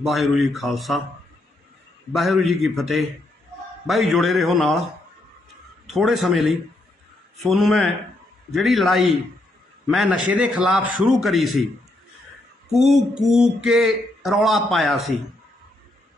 ਵਾਹਿਗੁਰੂ ਜੀ ਖਾਲਸਾ। ਵਾਹਿਗੁਰੂ ਜੀ ਕੀ ਫਤਿਹ। ਬਾਈ ਜੁੜੇ ਰਹੋ ਨਾਲ। ਥੋੜੇ ਸਮੇਂ ਲਈ ਸੋਨੂੰ ਮੈਂ ਜਿਹੜੀ ਲੜਾਈ ਮੈਂ ਨਸ਼ੇ ਦੇ ਖਿਲਾਫ ਸ਼ੁਰੂ ਕਰੀ ਸੀ ਕੂ ਕੂ ਕੇ ਰੌਲਾ ਪਾਇਆ ਸੀ।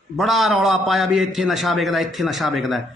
ਬੜਾ ਰੌਲਾ ਪਾਇਆ ਵੀ ਇੱਥੇ ਨਸ਼ਾ ਵਿਕਦਾ, ਇੱਥੇ ਨਸ਼ਾ ਵਿਕਦਾ।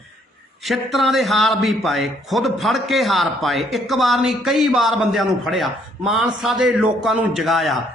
ਛਿੱਤਰਾਂ ਦੇ ਹਾਰ ਵੀ ਪਾਏ, ਖੁਦ ਫੜ ਕੇ ਹਾਰ ਪਾਏ। ਇੱਕ ਵਾਰ ਨਹੀਂ, ਕਈ ਵਾਰ ਬੰਦਿਆਂ ਨੂੰ ਫੜਿਆ। ਮਾਨਸਾ ਦੇ ਲੋਕਾਂ ਨੂੰ ਜਗਾਇਆ।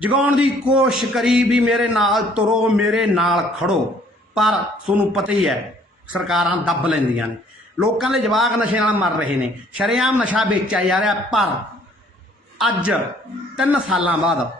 ਜਗਾਉਣ ਦੀ ਕੋਸ਼ਿਸ਼ ਕਰੀ ਵੀ ਮੇਰੇ ਨਾਲ ਤੁਰੋ, ਮੇਰੇ ਨਾਲ ਖੜੋ। ਪਰ ਤੁਹਾਨੂੰ ਪਤਾ ਹੀ ਹੈ, ਸਰਕਾਰਾਂ ਦੱਬ ਲੈਂਦੀਆਂ ਨੇ। ਲੋਕਾਂ ਦੇ ਜਵਾਕ ਨਸ਼ੇ ਨਾਲ ਮਰ ਰਹੇ ਨੇ। ਸ਼ਰੇਆਮ ਨਸ਼ਾ ਵੇਚਿਆ ਜਾ ਰਿਹਾ, ਪਰ ਅੱਜ 3 ਸਾਲਾਂ ਬਾਅਦ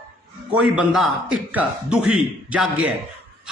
ਕੋਈ ਬੰਦਾ ਇੱਕ ਦੁਖੀ, ਜਾਗਿਆ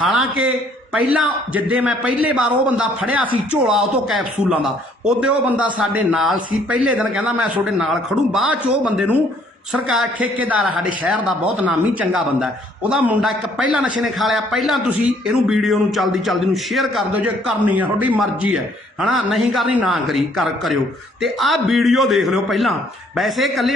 ਹਾਲਾਂਕਿ ਪਹਿਲਾਂ ਜਿੱਦੇ ਮੈਂ ਪਹਿਲੇ ਵਾਰ ਉਹ ਬੰਦਾ ਫੜਿਆ ਸੀ ਝੋਲਾ ਉਹ ਤੋਂ ਕੈਪਸੂਲਾਂ ਦਾ, ਉਹਦੇ ਉਹ ਬੰਦਾ ਸਾਡੇ ਨਾਲ ਸੀ। ਪਹਿਲੇ ਦਿਨ ਕਹਿੰਦਾ ਮੈਂ ਤੁਹਾਡੇ ਨਾਲ ਖੜੂ, ਬਾਅਦ ਚ ਉਹ ਬੰਦੇ ਨੂੰ ਸਰਕਾਰ ਠੇਕੇਦਾਰ ਸਾਡੇ ਸ਼ਹਿਰ ਦਾ ਬਹੁਤ ਨਾਮੀ ਚੰਗਾ ਬੰਦਾ ਉਹਦਾ ਮੁੰਡਾ ਇੱਕ ਪਹਿਲਾਂ ਨਸ਼ੇ ਨੇ ਖਾ ਲਿਆ। ਪਹਿਲਾਂ ਤੁਸੀਂ ਇਹਨੂੰ ਵੀਡੀਓ ਨੂੰ ਚਲਦੀ ਚਲਦੀ ਨੂੰ ਸ਼ੇਅਰ ਕਰ ਦਿਓ, ਜੇ ਕਰਨੀ ਹੈ ਤੁਹਾਡੀ ਮਰਜ਼ੀ ਹੈ। ਹਨਾ? ਨਹੀਂ ਕਰਨੀ, ਨਾ ਕਰੀ, ਕਰ, ਕਰਿਓ। ਤੇ ਆਹ ਵੀਡੀਓ ਦੇਖ ਲਿਓ ਪਹਿਲਾਂ। ਵੈਸੇ ਇਕੱਲੇ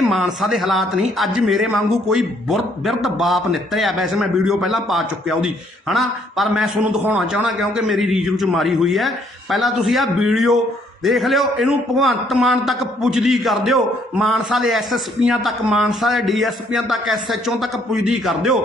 ਮਾਨਸਾ ਦੇ ਹਾਲਾਤ ਨਹੀਂ। ਅੱਜ ਮੇਰੇ ਵਾਂਗੂ ਕੋਈ ਬੁਰ- ਬਿਰਧ ਬਾਪ ਨਿੱਤਰਿਆ। ਵੈਸੇ ਮੈਂ ਵੀਡੀਓ ਪਹਿਲਾਂ ਪਾ ਚੁੱਕਿਆ ਉਹਦੀ। ਹਨਾ? ਪਰ ਮੈਂ ਤੁਹਾਨੂੰ ਦਿਖਾਉਣਾ ਚਾਹਣਾ ਕਿਉਂਕਿ ਮੇਰੀ ਰੀਜਨ ਚ ਮਾਰੀ ਹੋਈ ਹੈ। ਪਹਿਲਾਂ ਤੁਸੀਂ ਆਹ ਵੀਡੀਓ ਦੇਖ ਲਿਓ, ਇਹਨੂੰ ਭਗਵੰਤ ਮਾਨ ਤੱਕ ਪੁੱਜਦੀ ਕਰ ਦਿਓ। ਮਾਨਸਾ ਦੇ ਐਸਐਸਪੀਆਂ ਤੱਕ, ਮਾਨਸਾ ਦੇ ਡੀਐਸਪੀਆਂ ਤੱਕ ਐਸਐਚਓ ਤੱਕ ਪੁੱਜਦੀ ਕਰ ਦਿਓ।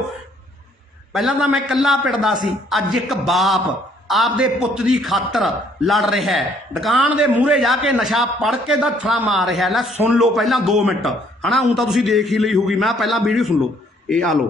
ਪਹਿਲਾਂ ਤਾਂ ਮੈਂ ਇਕੱਲਾ ਪਿੜਦਾ ਸੀ, ਅੱਜ ਇੱਕ ਬਾਪ ਆਪਦੇ ਪੁੱਤ ਦੀ ਖਾਤਰ ਲੜ ਰਿਹਾ ਹੈ। ਦੁਕਾਨ ਦੇ ਮੂਹਰੇ ਜਾ ਕੇ ਨਸ਼ਾ ਪੜ ਕੇ ਦਾ ਥੜਾ ਮਾਰ ਰਿਹਾ ਹੈ। ਲੈ, ਸੁਣ ਲਓ ਪਹਿਲਾਂ 2 ਮਿੰਟ। ਹਨਾ ਹੁਣ ਤਾਂ ਤੁਸੀਂ ਦੇਖ ਹੀ ਲਈ ਹੋਗੀ ਮੈਂ ਪਹਿਲਾਂ ਵੀਡੀਓ ਸੁਣ ਲਓ। ਇਹ ਆ ਲਓ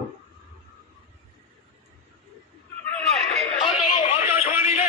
ਆ ਚਲੋ ਆਕਾਸ਼ਵਾਣੀ ਨੇ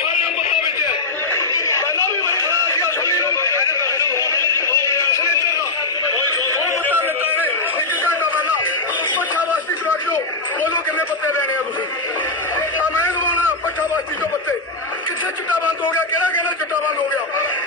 ਸਾਰੇ ਨੰਬਰ ਵਿੱਚ ਪਹਿਲਾਂ ਵੀ ਬੜੀ ਖੜਾ ਸੀਗਾ ਛੱਲੀ ਨੂੰ ਸਨੇਟਰ ਦਾ ਉਹ ਬੱਤਾ ਦਿੱਤਾ ਨੇ ਇੱਕ ਘੰਟਾ ਪਹਿਲਾਂ ਪੱਠਾ ਵਾਸਤੀ ਕਰਾ ਦਿਓ ਬੋਲੋ ਕਿੰਨੇ ਪੱਤੇ ਲੈਣੇ ਆ ਤੁਸੀਂ ਆ ਮੈਂ ਦਵਾਉਣਾ ਪੱਠਾ ਵਾਸਤੀ ਤੋਂ ਪੱਤੇ ਕਿੱਥੇ ਚਿੱਟਾ ਬੰਦ ਹੋ ਗਿਆ ਕਿਹੜਾ ਕਹਿੰਦਾ ਚਿੱਟਾ ਬੰਦ ਹੋ ਗਿਆ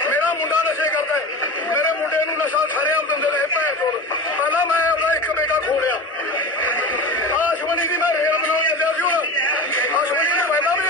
ਮੇਰਾ ਮੁੰਡਾ ਨਸ਼ੇ ਕਰਦਾ ਹੈ ਮੇਰੇ ਮੁੰਡੇ ਨੂੰ ਨਸ਼ਾ ਸਾਰੇ ਆਮ ਦਿੰਦੇ ਨੇ ਭੈਣ ਚੋਦ ਪਹਿਲਾਂ ਮੈਂ ਆਪਣਾ ਇੱਕ ਬੇਟਾ ਖੋਲਿਆ ਆਸ਼ਵਨੀ ਦੀ ਮੈਂ ਰੇਲ ਬਣਾਉਣ ਚੱਲਿਆ ਸੀ ਹੁਣ ਆਸ਼ਵਨੀ ਨੇ ਪਹਿਲਾਂ ਵੀ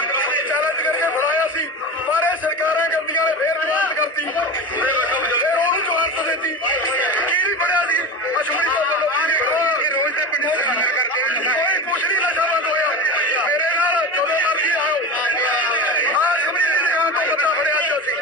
ਚੈਲੰਜ ਕਰਕੇ ਫੜਾਇਆ ਸੀ ਪਰ ਇਹ ਸਰਕਾਰਾਂ ਗੰਦੀਆਂ ਨੇ ਫੇਰ ਜਵਾਨਤ ਕਰਤੀ ਫੇਰ ਉਹਨੂੰ ਜਵਾਨਤ ਦਿੱਤੀ ਕੀ ਨਹੀਂ ਫੜਿਆ ਸੀ ਆਸ਼ਵਨੀ ਤੋਂ ਲੋਕੀ ਰੋਜ਼ ਦੇ ਪਿੰਡ ਸਰਕਾਰ ਕਰਕੇ ਕੋਈ ਕੁਛ ਨਹੀਂ ਨਸ਼ਾ ਬੰਦ ਹੋਇਆ ਮੇਰੇ ਨਾਲ ਜਦੋਂ ਮਰਜ਼ੀ ਆਓ ਆਸ਼ਵਨੀ ਦੀ ਦੁਕਾਨ ਤੋਂ ਬੱਚਾ ਫੜਿਆ ਸੀ ਅਸੀਂ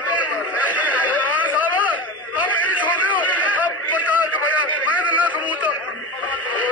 ਹਾਂ ਸਾਹਿਬ ਆ ਮੇਰੀ ਸੁਣ ਲਿਓ ਆ ਬੱਚਾ ਫੜਿਆ ਮੈਂ ਦਿੰਦਾ ਸਬੂਤ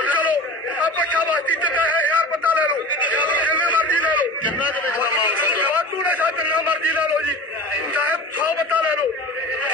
ਚਲੋ ਆ ਪੱਕਾ ਵਾਸਤੀ ਚੱਕਾ ਹੈ ਯਾਰ ਪਤਾ ਲੈ ਲਓ ਜਿੰਨੇ ਮਰਜ਼ੀ ਲੈ ਲਓ ਕਿੰਨਾ ਕੁ ਵਿਕਦਾ ਮਾਲ ਸੰਦਾ ਵਾਧੂ ਨਸ਼ਾ ਜਿੰਨਾ ਮਰਜ਼ੀ ਲੈ ਲਓ ਜੀ ਚਾਹੇ 100 ਪੱਤਾ ਲੈ ਲਓ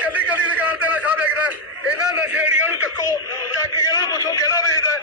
ਕੱਲੀ ਕੱਲੀ ਦੁਕਾਨ ਤੇ ਨਸ਼ਾ ਵਿਕਦਾ ਹੈ। ਇਹਨਾਂ ਨਸ਼ੇੜੀਆਂ ਨੂੰ ਚੱਕੋ ਚੱਕ ਕੇ ਇਹਨਾਂ ਨੂੰ ਪੁੱਛੋ ਕਿਹੜਾ ਵੇਚਦਾ ਹੈ।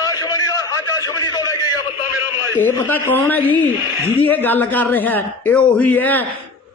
ਆਸ਼ਮਨੀ ਦਾ ਅੱਜ ਆਸ਼ਮਨੀ ਤੋਂ ਲੈ ਕੇ ਗਿਆ ਪੱਤਾ ਮੇਰਾ ਮਲਾਈ ਇਹ ਪਤਾ ਕੌਣ ਹੈ ਜੀ? ਜਿਹਦੀ ਇਹ ਗੱਲ ਕਰ ਰਿਹਾ ਇਹ ਉਹੀ ਹੈ,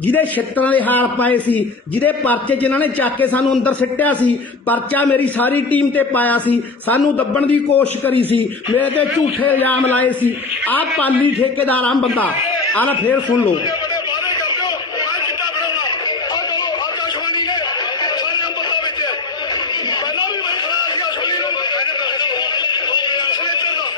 ਜਿਹਦੇ ਛਿੱਤਰਾਂ ਦੇ ਹਾਲ ਪਾਏ ਸੀ, ਜਿਹਦੇ ਪਰਚੇ ਜਿਨ੍ਹਾਂ ਨੇ ਚੱਕ ਕੇ ਸਾਨੂੰ ਅੰਦਰ ਸਿੱਟਿਆ ਸੀ, ਪਰਚਾ ਮੇਰੀ ਸਾਰੀ ਟੀਮ ਤੇ ਪਾਇਆ ਸੀ, ਸਾਨੂੰ ਦੱਬਣ ਦੀ ਕੋਸ਼ਿਸ਼ ਕਰੀ ਸੀ, ਮੇਰੇ ਤੇ ਝੂਠੇ ਇਲਜ਼ਾਮ ਲਾਏ ਸੀ। ਆਹ ਪਾਲੀ ਠੇਕੇਦਾਰ ਆਮ ਬੰਦਾ, ਆਹ ਲੈ ਫੇਰ ਸੁਣ ਲਓ।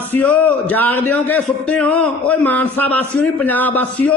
ਵਾਸੀਓ, ਜਾਗਦੇ ਹੋ ਕਿ ਸੁੱਤੇ ਹੋ? ਓਏ ਮਾਨਸਾ ਵਾਸੀਓ ਨਹੀਂ, ਪੰਜਾਬ ਵਾਸੀਓ,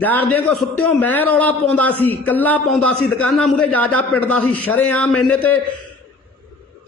ਜਾਗਦੇ ਹੋ ਸੁੱਤੇ ਹੋ? ਮੈਂ ਰੌਲਾ ਪਾਉਂਦਾ ਸੀ, ਕੱਲਾ ਪਾਉਂਦਾ ਸੀ, ਦੁਕਾਨਾਂ ਮੂਹਰੇ ਜਾ ਜਾ ਪਿੱਟਦਾ ਸੀ, ਸ਼ਰੇਆਮ ਮੈਨੇ ਤੇ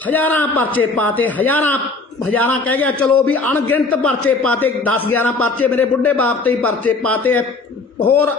ਹਜ਼ਾਰਾਂ ਪਰਚੇ ਪਾਤੇ, ਹਜ਼ਾਰਾਂ ਹਜ਼ਾਰਾਂ ਕਹਿ ਗਿਆ, ਚਲੋ ਵੀ ਅਣਗਿਣਤ ਪਰਚੇ ਪਾਤੇ 10 11 ਪਰਚੇ ਮੇਰੇ ਬੁੱਢੇ ਬਾਪ ਤੇ ਹੀ ਪਰਚੇ ਪਾਤੇ ਹੋਰ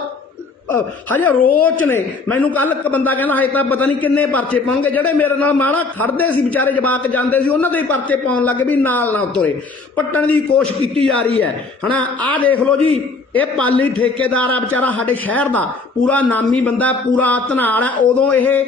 ਹਜੇ ਰੋਚ ਨੇ। ਮੈਨੂੰ ਕੱਲ ਇੱਕ ਬੰਦਾ ਕਹਿੰਦਾ, ਹਜੇ ਤਾਂ ਪਤਾ ਨਹੀਂ ਕਿੰਨੇ ਪਰਚੇ ਪਾਉਣਗੇ। ਜਿਹੜੇ ਮੇਰੇ ਨਾਲ ਮਾੜਾ ਖੜਦੇ ਸੀ, ਵਿਚਾਰੇ ਜਵਾਕ ਜਾਂਦੇ ਸੀ, ਉਹਨਾਂ ਦੇ ਹੀ ਪਰਚੇ ਪਾਉਣ ਲੱਗੇ ਵੀ ਨਾਲ ਨਾ ਤੁਰੇ। ਪੱਟਣ ਦੀ ਕੋਸ਼ਿਸ਼ ਕੀਤੀ ਜਾ ਰਹੀ ਹੈ। ਹਨਾ, ਆਹ ਦੇਖ ਲਓ ਜੀ, ਇਹ ਪਾਲੀ ਠੇਕੇਦਾਰ ਆ ਵਿਚਾਰਾ ਸਾਡੇ ਸ਼ਹਿਰ ਦਾ। ਪੂਰਾ ਨਾਮੀ ਬੰਦਾ, ਪੂਰਾ ਧਨਾਲ ਹੈ ਉਦੋਂ ਇਹ,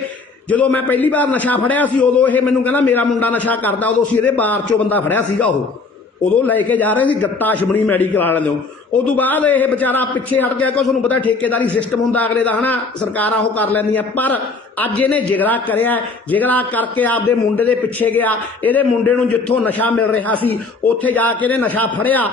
ਜਦੋਂ ਮੈਂ ਪਹਿਲੀ ਵਾਰ ਨਸ਼ਾ ਫੜਿਆ ਸੀ, ਉਦੋਂ ਇਹ ਮੈਨੂੰ ਕਹਿੰਦਾ, ਮੇਰਾ ਮੁੰਡਾ ਨਸ਼ਾ ਕਰਦਾ, ਉਦੋਂ ਸੀ ਇਹਦੇ ਬਾਰ ਚੋਂ ਬੰਦਾ ਫੜਿਆ ਸੀਗਾ ਉਹ। ਉਦੋਂ ਲੈ ਕੇ ਜਾ ਰਹੇ ਸੀ ਗੱਟਾ ਸ਼ਮਣੀ ਮੈਡੀਕਲ ਵਾਲਿਆਂ ਨੂੰ। ਉਦੋਂ ਬਾਅਦ ਇਹ ਵਿਚਾਰਾ ਪਿੱਛੇ ਹਟ ਗਿਆ ਕਿ ਤੁਹਾਨੂੰ ਪਤਾ ਠੇਕੇਦਾਰੀ ਸਿਸਟਮ ਹੁੰਦਾ, ਅਗਲੇ ਦਾ ਹਨਾ, ਸਰਕਾਰਾਂ ਉਹ ਕਰ ਲੈਂਦੀਆਂ ਪਰ ਅੱਜ ਇਹਨੇ ਜਿਗਰਾ ਕਰਿਆ ਜਿਗਰਾ ਕਰਕੇ ਆਪਦੇ ਮੁੰਡੇ ਦੇ ਪਿੱਛੇ ਗਿਆ। ਇਹਦੇ ਮੁੰਡੇ ਨੂੰ ਜਿੱਥੋਂ ਨਸ਼ਾ ਮਿਲ ਰਿਹਾ ਸੀ, ਉੱਥੇ ਜਾ ਕੇ ਇਹਨੇ ਨਸ਼ਾ ਫੜਿਆ,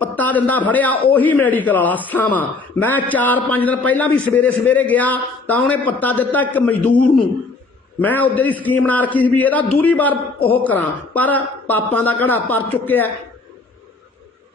ਪੱਤਾ ਦਿੰਦਾ ਫੜਿਆ, ਉਹੀ ਮੈਡੀਕਲ ਵਾਲਾ, ਸਾਵਾ। ਮੈਂ 4-5 ਦਿਨ ਪਹਿਲਾਂ ਵੀ ਸਵੇਰੇ ਸਵੇਰੇ ਗਿਆ, ਤਾਂ ਉਹਨੇ ਪੱਤਾ ਦਿੱਤਾ ਇੱਕ ਮਜ਼ਦੂਰ ਨੂੰ। ਮੈਂ ਉਹਦੇ ਦੀ ਸਕੀਮ ਬਣਾ ਰੱਖੀ ਸੀ ਵੀ ਇਹਦਾ ਦੂਰੀ ਵਾਰ ਉਹ ਕਰਾਂ, ਪਰ ਪਾਪਾਂ ਦਾ ਘੜਾ ਪਰ ਚੁੱਕਿਆ।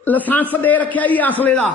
ਲਾਇਸੈਂਸ ਦੇ ਰੱਖਿਆ ਜੀ ਅਸਲੇ ਦਾ।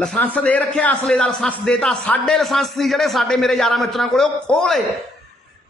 ਲਾਇਸੈਂਸ ਦੇ ਰੱਖਿਆ ਅਸਲੇ ਦਾ, ਲਾਇਸੈਂਸ ਦੇਤਾ। ਸਾਡੇ ਲਾਇਸੈਂਸ ਸੀ ਜਿਹੜੇ ਸਾਡੇ ਮੇਰੇ ਯਾਰਾਂ ਮਿੱਤਰਾਂ ਕੋਲੇ, ਉਹ ਖੋਲੇ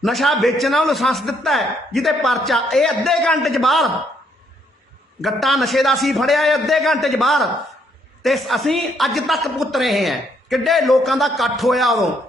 ਨਸ਼ਾ ਵੇਚਣ ਨੂੰ ਲਾਇਸੈਂਸ ਦਿੱਤਾ ਜਿਹਦੇ ਪਰਚਾ ਇਹ ਅੱਧੇ ਘੰਟੇ 'ਚ ਬਾਹਰ। ਗੱਟਾ ਨਸ਼ੇ ਦਾ ਸੀ ਫੜਿਆ ਇਹ ਅੱਧੇ ਘੰਟੇ 'ਚ ਬਾਹਰ। ਤੇ ਅਸੀਂ ਅੱਜ ਤੱਕ ਪੁੱਤ ਰਹੇ ਹਾਂ। ਕਿੱਡੇ ਲੋਕਾਂ ਦਾ ਇਕੱਠ ਹੋਇਆ ਉਦੋਂ।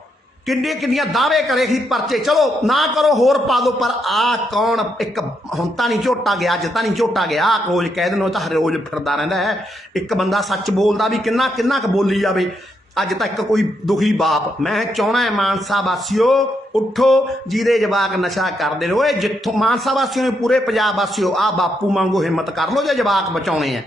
ਕਿੰਨੇ ਕਿੰਨੀਆਂ ਦਾਅਵੇ ਕਰੇ ਸੀ ਪਰਚੇ? ਚਲੋ ਨਾ ਕਰੋ ਹੋਰ ਪਾ ਦੋ ਪਰ ਆ ਕੌਣ? ਇੱਕ ਹੁਣ ਤਾਂ ਨਹੀਂ ਝੋਟਾ ਗਿਆ ਅੱਜ ਤਾਂ ਨਹੀਂ ਝੋਟਾ ਗਿਆ। ਆਹ ਰੋਜ਼ ਕਹਿ ਦਿੰਦੇ ਤਾਂ ਹਰ ਰੋਜ਼ ਫਿਰਦਾ ਰਹਿੰਦਾ ਹੈ। ਇੱਕ ਬੰਦਾ ਸੱਚ ਬੋਲਦਾ ਵੀ ਕਿੰਨਾ ਕਿੰਨਾ ਕੁ ਬੋਲੀ ਜਾਵੇ। ਅੱਜ ਤੱਕ ਕੋਈ ਦੁਖੀ ਬਾਪ। ਮੈਂ ਚਾਹਣਾ ਹੈ ਮਾਨਸਾ ਵਾਸੀਓ ਉੱਠੋ ਜਿਹਦੇ ਜਵਾਕ ਨਸ਼ਾ ਕਰਦੇ ਨੇ। ਓਏ ਜਿੱਥੋਂ ਮਾਨਸਾ ਵਾਸੀਓ ਨੇ ਪੂਰੇ ਪੰਜਾਬ ਵਾਸੀਓ ਆ ਬਾਪੂ ਵਾਂਗੂ ਹਿੰਮਤ ਕਰ ਲਓ ਜੇ ਜਵਾਕ ਬਚਾਉਣੇ ਆ।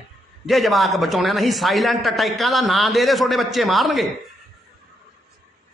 ਜੇ ਜਵਾਕ ਬਚਾਉਣੇ ਆ, ਨਹੀਂ ਸਾਇਲੈਂਟ ਅਟੈਕਾਂ ਦਾ ਨਾਂ ਦੇ ਦੇ ਤੁਹਾਡੇ ਬੱਚੇ ਮਾਰਨਗੇ।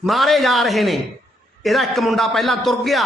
ਮਾਰੇ ਜਾ ਰਹੇ ਨੇ। ਇਹਦਾ ਇੱਕ ਮੁੰਡਾ ਪਹਿਲਾਂ ਤੁਰ ਗਿਆ,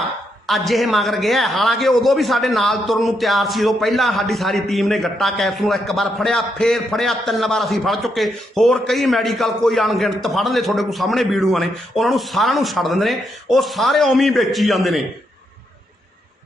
ਅੱਜ ਇਹ ਮਗਰ ਗਿਆ। ਹਾਲਾਂਕਿ ਉਦੋਂ ਵੀ ਸਾਡੇ ਨਾਲ ਤੁਰਨ ਨੂੰ ਤਿਆਰ ਸੀ, ਉਹ ਪਹਿਲਾਂ ਸਾਡੀ ਸਾਰੀ ਟੀਮ ਨੇ ਗੱਟਾ ਕੈਪਸ ਨੂੰ ਇੱਕ ਵਾਰ ਫੜਿਆ, ਫੇਰ ਫੜਿਆ, ਤਿੰਨ ਵਾਰ ਅਸੀਂ ਫੜ ਚੁੱਕੇ। ਹੋਰ ਕਈ ਮੈਡੀਕਲ ਕੋਈ ਅਣਗਿਣਤ ਫੜ ਲਏ ਤੁਹਾਡੇ ਕੋਲ ਸਾਹਮਣੇ ਵੀਡੀਓਆਂ ਨੇ, ਉਹਨਾਂ ਨੂੰ ਸਾਰਿਆਂ ਨੂੰ ਛੱਡ ਦਿੰਦੇ ਨੇ। ਉਹ ਸਾਰੇ ਉਵੇਂ ਵੇਚੀ ਜਾਂਦੇ ਨੇ।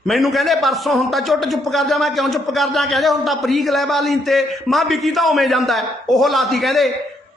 ਮੈਨੂੰ ਕਹਿੰਦੇ, ਪਰਸੋਂ ਹੁਣ ਤਾਂ ਚੁੱਟ ਚੁੱਪ ਕਰ ਜਾ, ਮੈਂ ਕਿਉਂ ਚੁੱਪ ਕਰ ਜਾ? ਕਹਿੰਦੇ, ਹੁਣ ਤਾਂ ਪ੍ਰੀਕ ਲੈ ਤੇ ਮਾਂ ਵਿਕੀ ਤਾਂ ਉਵੇਂ ਜਾਂਦਾ ਉਹ ਲਾਤੀ ਕਹਿੰਦੇ,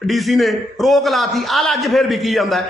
ਡੀਸੀ ਨੇ, ਰੋਕ ਲਾਤੀ ਆ ਅੱਜ ਫੇਰ ਵਿਕੀ ਜਾਂਦਾ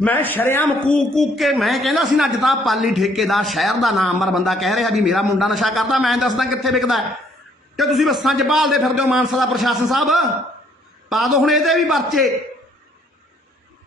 ਮੈਂ ਸ਼ਰਿਆਮ ਕੂਕ ਕੂਕ ਕੇ ਮੈਂ ਕਹਿੰਦਾ ਸੀ ਨਾ, ਅੱਜ ਤਾਂ ਪਾਲੀ ਠੇਕੇਦਾਰ ਸ਼ਹਿਰ ਦਾ ਨਾਮਵਰ ਬੰਦਾ ਕਹਿ ਰਿਹਾ ਵੀ ਮੇਰਾ ਮੁੰਡਾ ਨਸ਼ਾ ਕਰਦਾ, ਮੈਂ ਦੱਸਦਾ ਕਿੱਥੇ ਵਿਕਦਾ ਹੈ। ਤੇ ਤੁਸੀਂ ਬੱਸਾਂ 'ਚ ਭਾਲਦੇ ਫਿਰਦੇ ਹੋ ਮਾਨਸਾ ਦਾ ਪ੍ਰਸ਼ਾਸਨ ਸਾਹਿਬ। ਪਾ ਦੋ ਹੁਣ ਇਹਦੇ ਵੀ ਪਰਚੇ।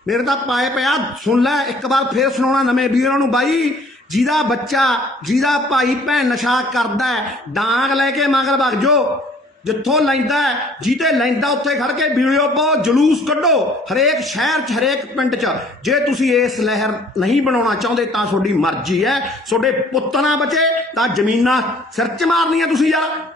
ਮੇਰੇ ਤਾਂ ਪਾਏ ਪਿਆ, ਸੁਣ ਲੈ, ਇੱਕ ਵਾਰ ਫੇਰ ਸੁਣਾਉਣਾ ਨਵੇਂ ਵੀਰਾਂ ਨੂੰ ਬਾਈ। ਜਿਹਦਾ ਬੱਚਾ, ਜਿਹਦਾ ਭਾਈ ਭੈਣ ਨਸ਼ਾ ਕਰਦਾ ਡਾਂਗ ਲੈ ਕੇ ਮਗਰ ਵਗ ਜੋ ਜਿੱਥੋਂ ਲੈਂਦਾ ਜਿਹਦੇ ਲੈਂਦਾ ਉੱਥੇ ਖੜ ਕੇ ਵੀਡੀਓ ਪਾਓ ਜਲੂਸ ਕੱਢੋ, ਹਰੇਕ ਸ਼ਹਿਰ 'ਚ, ਹਰੇਕ ਪਿੰਡ 'ਚ। ਜੇ ਤੁਸੀਂ ਇਸ ਲਹਿਰ ਨਹੀਂ ਬਣਾਉਣਾ ਚਾਹੁੰਦੇ, ਤਾਂ ਤੁਹਾਡੀ ਮਰਜ਼ੀ ਹੈ। ਤੁਹਾਡੇ ਪੁੱਤ ਨਾ ਬਚੇ, ਤਾਂ ਜ਼ਮੀਨਾਂ ਸਿਰ 'ਚ ਮਾਰਨੀਆਂ ਤੁਸੀਂ ਯਾਰ।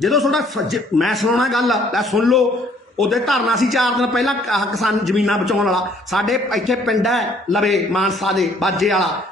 ਜਦੋਂ ਤੁਹਾਡਾ ਸ- ਮੈਂ ਸੁਣਾਉਣਾ ਗੱਲ, ਲੈ ਸੁਣ ਲਓ। ਉਹਦੇ ਧਰਨਾ ਸੀ 4 ਦਿਨ ਪਹਿਲਾਂ ਕਿਸਾਨ ਜ਼ਮੀਨਾਂ ਬਚਾਉਣ ਵਾਲਾ। ਸਾਡੇ ਇੱਥੇ ਪਿੰਡ ਹੈ, ਲਵੇ ਮਾਨਸਾ ਦੇ, ਬਾਜੇ ਵਾਲਾ।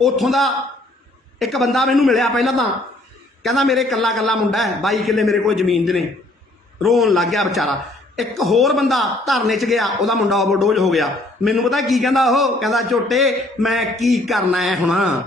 ਉੱਥੋਂ ਦਾ ਇੱਕ ਬੰਦਾ ਮੈਨੂੰ ਮਿਲਿਆ ਪਹਿਲਾਂ ਤਾਂ। ਕਹਿੰਦਾ ਮੇਰੇ ਕੱਲਾ ਕੱਲਾ ਮੁੰਡਾ ਹੈ 22 ਕਿੱਲੇ ਮੇਰੇ ਕੋਲ ਜ਼ਮੀਨ ਦੇ ਨੇ। ਰੋਣ ਲੱਗ ਗਿਆ ਵਿਚਾਰਾ। ਇੱਕ ਹੋਰ ਬੰਦਾ ਧਰਨੇ 'ਚ ਗਿਆ, ਉਹਦਾ ਮੁੰਡਾ ਓਵਰਡੋਜ਼ ਹੋ ਗਿਆ। ਮੈਨੂੰ ਪਤਾ ਕੀ ਕਹਿੰਦਾ ਉਹ? ਕਹਿੰਦਾ ਝੋਟੇ ਮੈਂ ਕੀ ਕਰਨਾ ਹੈ ਹੁਣ?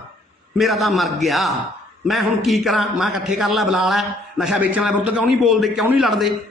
ਮੇਰਾ ਤਾਂ ਮਰ ਗਿਆ। ਮੈਂ ਹੁਣ ਕੀ ਕਰਾਂ? ਮੈਂ ਇਕੱਠੇ ਕਰ ਲੈ, ਬੁਲਾ ਲੈ। ਨਸ਼ਾ ਵੇਚਣ ਵਾਲੇ ਪੁੱਤ ਕਿਉਂ ਨਹੀਂ ਬੋਲਦੇ, ਕਿਉਂ ਨਹੀਂ ਲੜਦੇ?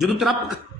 ਜਦੋਂ ਤੇਰਾ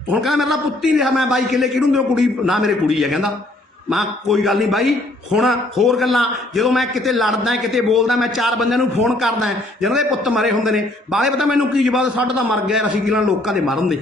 ਹੁਣ ਕਹਿੰਦਾ, ਮੇਰਾ ਪੁੱਤ ਹੀ ਰਿਹਾ, ਮੈਂ ਬਾਈ ਕਿੱਲੇ ਕਿਹਨੂੰ ਦਿਓ ਕੁੜੀ ਨਾ ਮੇਰੇ ਕੁੜੀ ਹੈ, ਕਹਿੰਦਾ। ਮੈਂ ਕੋਈ ਗੱਲ ਨਹੀਂ ਬਾਈ, ਹੁਣ ਹੋਰ ਗੱਲਾਂ। ਜਦੋਂ ਮੈਂ ਕਿਤੇ ਲੜਦਾ, ਕਿਤੇ ਬੋਲਦਾ, ਮੈਂ ਚਾਰ ਬੰਦਿਆਂ ਨੂੰ ਫੋਨ ਕਰਦਾ, ਜਿਹਨਾਂ ਦੇ ਪੁੱਤ ਮਰੇ ਹੁੰਦੇ ਨੇ। ਬਾਲੇ, ਪਤਾ ਮੈਨੂੰ ਕੀ ਜਵਾਬ, ਸਾਡਾ ਤਾਂ ਮਰ ਗਿਆ, ਅਸੀਂ ਕਿਲਾਂ ਲੋਕਾਂ ਦੇ ਮਰਨ ਦੇ।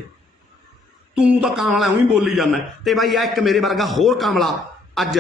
ਤੂੰ ਤਾਂ ਕਾਮਲਾ ਉਹੀ ਬੋਲੀ ਜਾਂਦਾ। ਤੇ ਬਾਈ ਆ ਇੱਕ ਮੇਰੇ ਵਰਗਾ ਹੋਰ ਕਾਮਲਾ ਅੱਜ।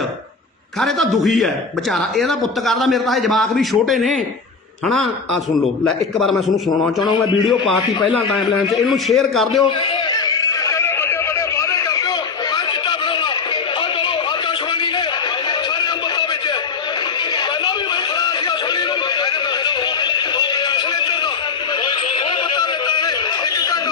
ਖਾਰੇ ਤਾਂ ਦੁਖੀ ਹੈ ਵਿਚਾਰਾ। ਇਹਦਾ ਪੁੱਤ ਕਰਦਾ, ਮੇਰੇ ਤਾਂ ਇਹ ਜਵਾਕ ਵੀ ਛੋਟੇ ਨੇ। ਹਨਾ? ਆ ਸੁਣ ਲਓ, ਲੈ, ਇੱਕ ਵਾਰ ਮੈਂ ਤੁਹਾਨੂੰ ਸੁਣਾਉਣਾ ਚਾਹਣਾ ਮੈਂ ਵੀਡੀਓ ਪਾਤੀ ਪਹਿਲਾਂ ਟਾਈਮ ਲਾਈਨ 'ਚ, ਇਹਨੂੰ ਸ਼ੇਅਰ ਕਰ ਦਿਓ।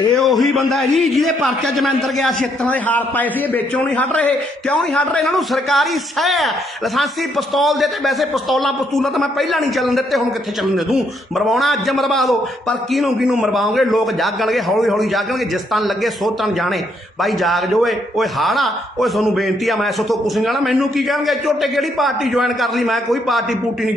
ਇਹ ਉਹੀ ਬੰਦਾ ਹੈ ਜੀ, ਜਿਹਦੇ ਪਰਚਾ 'ਚ ਮੈਂ ਅੰਦਰ ਗਿਆ ਸੀ ਇਤਨਾ ਦੇ ਹਾਰ ਪਾਏ ਸੀ, ਇਹ ਵੇਚੋਂ ਨਹੀਂ ਹਟ ਰਹੇ, ਕਿਉਂ ਨਹੀਂ ਹਟ ਰਹੇ? ਇਹਨਾਂ ਨੂੰ ਸਰਕਾਰੀ ਸਹਿ ਹੈ। ਲਾਇਸੈਂਸੀ ਪਿਸਤੌਲ ਦੇ ਤੇ ਵੈਸੇ ਪਿਸਤੌਲਾਂ, ਪਸਤੂਲਾਂ ਤਾਂ ਮੈਂ ਪਹਿਲਾਂ ਨਹੀਂ ਚੱਲਣ ਦਿੱਤੇ, ਹੁਣ ਕਿੱਥੇ ਚੱਲਣ ਦੇ ਤੂੰ ਮਰਵਾਉਣਾ ਅੱਜ ਮਰਵਾ ਦੋ? ਪਰ ਕਿਹਨੂੰ ਕਿਹਨੂੰ ਮਰਵਾਉਂਗੇ ਲੋਕ ਜਾਗਣਗੇ ਹੌਲੀ ਹੌਲੀ ਜਾਗਣਗੇ, ਜਿਸ ਤਨ ਲੱਗੇ ਸੋ ਤਨ ਜਾਣੇ। ਬਾਈ, ਜਾਗ ਜੋਏ ਓਏ ਓਏ ਹਾੜਾ, ਓਏ ਤੁਹਾਨੂੰ ਬੇਨਤੀ ਆ, ਮੈਂ ਸੋਥੋਂ ਕੁਛ ਨਹੀਂ ਜਾਣਾ, ਮੈਨੂੰ ਕੀ ਕਹਿਣਗੇ? ਝੋਟੇ ਕਿਹੜੀ ਪਾਰਟੀ ਜੁਆਇਨ ਕਰ ਲਈ? ਮੈਂ ਕੋਈ ਪਾਰਟੀ ਪੂਟੀ ਨਹੀਂ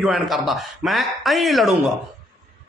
ਜੁਆਇਨ ਕਰਦਾ। ਮੈਂ ਐਂ ਲੜੂੰਗਾ।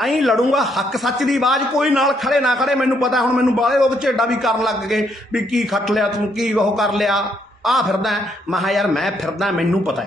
ਐਂ ਲੜੂੰਗਾ, ਹੱਕ ਸੱਚ ਦੀ ਆਵਾਜ਼ ਕੋਈ ਨਾਲ ਖੜੇ ਨਾ ਖੜੇ, ਮੈਨੂੰ ਪਤਾ ਹੁਣ ਮੈਨੂੰ ਬਾਹਲੇ ਲੋਕ ਝੇਡਾ ਵੀ ਕਰਨ ਲੱਗ ਗਏ ਵੀ ਕੀ ਖੱਟ ਲਿਆ, ਤੂੰ ਕੀ ਉਹ ਕਰ ਲਿਆ। ਆ ਫਿਰਦਾ ਹੈ। ਯਾਰ, ਮੈਂ ਫਿਰਦਾ, ਮੈਨੂੰ ਪਤਾ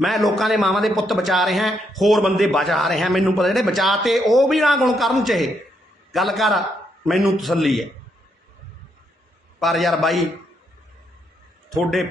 ਮੈਂ ਲੋਕਾਂ ਦੇ ਮਾਵਾਂ ਦੇ ਪੁੱਤ ਬਚਾ ਰਿਹਾ ਹੋਰ ਬੰਦੇ ਬਚਾ ਰਿਹਾ ਮੈਨੂੰ ਪਤਾ ਜਿਹੜੇ ਬਚਾ ਤੇ ਉਹ ਵੀ ਨਾ ਗੁਣ ਕਰਨ ਚਾਹੇ। ਗੱਲ ਕਰ, ਮੈਨੂੰ ਤਸੱਲੀ ਹੈ। ਪਰ ਯਾਰ ਬਾਈ, ਤੁਹਾਡੇ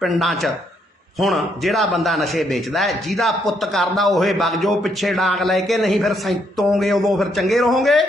ਪਿੰਡਾਂ 'ਚ ਹੁਣ ਜਿਹੜਾ ਬੰਦਾ ਨਸ਼ੇ ਵੇਚਦਾ ਹੈ ਜਿਹਦਾ ਪੁੱਤ ਕਰਦਾ ਉਹੇ ਵਗ ਜੋ ਪਿੱਛੇ ਡਾਂਗ ਲੈ ਕੇ ਨਹੀਂ ਫਿਰ ਸੈਂਤੋਗੇ ਉਦੋਂ ਫਿਰ ਚੰਗੇ ਰਹੋਗੇ।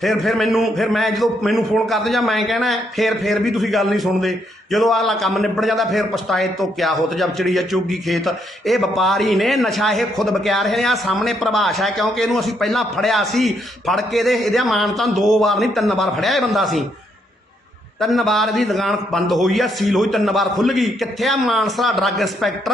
ਫਿਰ ਫਿਰ ਮੈਨੂੰ ਫਿਰ ਮੈਂ ਜਦੋਂ ਮੈਨੂੰ ਫੋਨ ਕਰਦੇ ਜਾਂ ਮੈਂ ਕਹਿਣਾ ਹੈ, ਫਿਰ ਫਿਰ ਵੀ ਤੁਸੀਂ ਗੱਲ ਨਹੀਂ ਸੁਣਦੇ। ਜਦੋਂ ਅਗਲਾ ਕੰਮ ਨਿਬੜ ਜਾਂਦਾ ਫਿਰ ਪਛਤਾਏ ਤੋਂ ਕਿਆ ਹੋਤ ਜਬ ਚਿੜੀਆ ਚੁੱਗੀ ਖੇਤ। ਇਹ ਵਪਾਰੀ ਨੇ ਨਸ਼ਾ ਇਹ ਖੁਦ ਬਕਿਆ ਰਹੇ ਨੇ ਆ ਸਾਹਮਣੇ ਪ੍ਰਭਾਸ਼ਾ ਹੈ ਕਿਉਂਕਿ ਇਹਨੂੰ ਅਸੀਂ ਪਹਿਲਾਂ ਫੜਿਆ ਸੀ। ਫੜ ਕੇ ਇਹਦੇ ਇਹਦਾ ਮਾਨਤਾ ਦੋ ਵਾਰ ਨਹੀਂ ਤਿੰਨ ਵਾਰ ਫੜਿਆ ਇਹ ਬੰਦਾ ਸੀ। ਤਿੰਨ ਵਾਰ ਇਹਦੀ ਦੁਕਾਨ ਬੰਦ ਹੋਈ ਆ ਸੀਲ ਹੋਈ, ਤਿੰਨ ਵਾਰ ਖੁੱਲ ਗਈ। ਕਿੱਥੇ ਆ? ਮਾਨਸਾ ਡਰੱਗ ਇੰਸਪੈਕਟਰ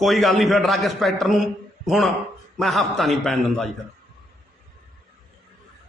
ਕੋਈ ਗੱਲ ਨਹੀਂ, ਫਿਰ ਡਰੱਗ ਇੰਸਪੈਕਟਰ ਨੂੰ ਹੁਣ ਮੈਂ ਹਫਤਾ ਨਹੀਂ ਪੈਣ ਦਿੰਦਾ ਜੀ ਫਿਰ।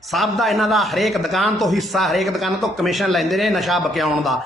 ਸਭ ਦਾ ਇਹਨਾਂ ਦਾ ਹਰੇਕ ਦੁਕਾਨ ਤੋਂ ਹਿੱਸਾ, ਹਰੇਕ ਦੁਕਾਨ ਤੋਂ ਕਮਿਸ਼ਨ ਲੈਂਦੇ ਨੇ ਨਸ਼ਾ ਬਕਿਆਉਣ ਦਾ।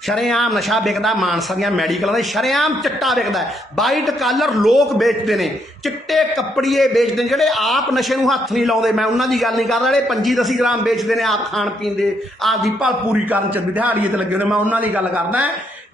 ਸ਼ਰੇਆਮ ਨਸ਼ਾ ਵਿਕਦਾ, ਮਾਨਸਾ ਦੀਆਂ ਮੈਡੀਕਲਾਂ ਦੇ ਸ਼ਰੇਆਮ ਚਿੱਟਾ ਵਿਕਦਾ ਵਾਈਟ ਕਾਲਰ ਲੋਕ ਵੇਚਦੇ ਨੇ। ਚਿੱਟੇ ਕੱਪੜੀਏ ਵੇਚਦੇ ਨੇ। ਜਿਹੜੇ ਆਪ ਨਸ਼ੇ ਨੂੰ ਹੱਥ ਨਹੀਂ ਲਾਉਂਦੇ, ਮੈਂ ਉਹਨਾਂ ਦੀ ਗੱਲ ਨਹੀਂ ਕਰਦਾ। ਜਿਹੜੇ 25 10 ਗ੍ਰਾਮ ਵੇਚਦੇ ਨੇ, ਆਪ ਖਾਣ ਪੀਣ ਦੇ, ਆਪ ਦੀ ਭਲ ਪੂਰੀ ਕਰਨ ਚ ਦਿਹਾੜੀਏ ਤੇ ਲੱਗੇ ਨੇ। ਮੈਂ ਉਹਨਾਂ ਦੀ ਗੱਲ ਕਰਦਾ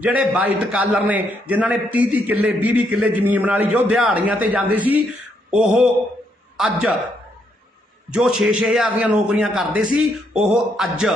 ਜਿਹੜੇ ਵਾਈਟ ਕਾਲਰ ਨੇ, ਜਿਨ੍ਹਾਂ ਨੇ 30 30 ਕਿੱਲੇ 20 20 ਕਿੱਲੇ ਜ਼ਮੀਨ ਬਣਾ ਲਈ, ਜੋ ਦਿਹਾੜੀਆਂ ਤੇ ਜਾਂਦੇ ਸੀ, ਉਹ ਅੱਜ ਜੋ 6-6000 ਦੀਆਂ ਨੌਕਰੀਆਂ ਕਰਦੇ ਸੀ, ਉਹ ਅੱਜ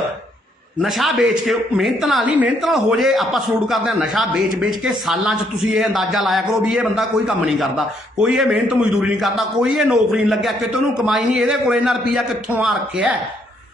ਨਸ਼ਾ ਵੇਚ ਕੇ, ਮਿਹਨਤ ਨਾਲ ਨਹੀਂ, ਮਿਹਨਤ ਨਾਲ ਹੋ ਜੇ ਆਪਾਂ ਸਲੂਟ ਕਰਦੇ ਹਾਂ, ਨਸ਼ਾ ਵੇਚ ਵੇਚ ਕੇ ਸਾਲਾਂ 'ਚ ਤੁਸੀਂ ਇਹ ਅੰਦਾਜ਼ਾ ਲਾਇਆ ਕਰੋ ਵੀ ਇਹ ਬੰਦਾ ਕੋਈ ਕੰਮ ਨਹੀਂ ਕਰਦਾ, ਕੋਈ ਇਹ ਮਿਹਨਤ ਮਜ਼ਦੂਰੀ ਨਹੀਂ ਕਰਦਾ, ਕੋਈ ਇਹ ਨੌਕਰੀ ਨਹੀਂ ਲੱਗਿਆ, ਕਿਤੇ ਉਹਨੂੰ ਕਮਾਈ ਨਹੀਂ, ਇਹਦੇ ਕੋਲ ਇਹਨਾਂ ਰੁਪਈਆ ਕਿੱਥੋਂ ਆ ਰੱਖਿਆ?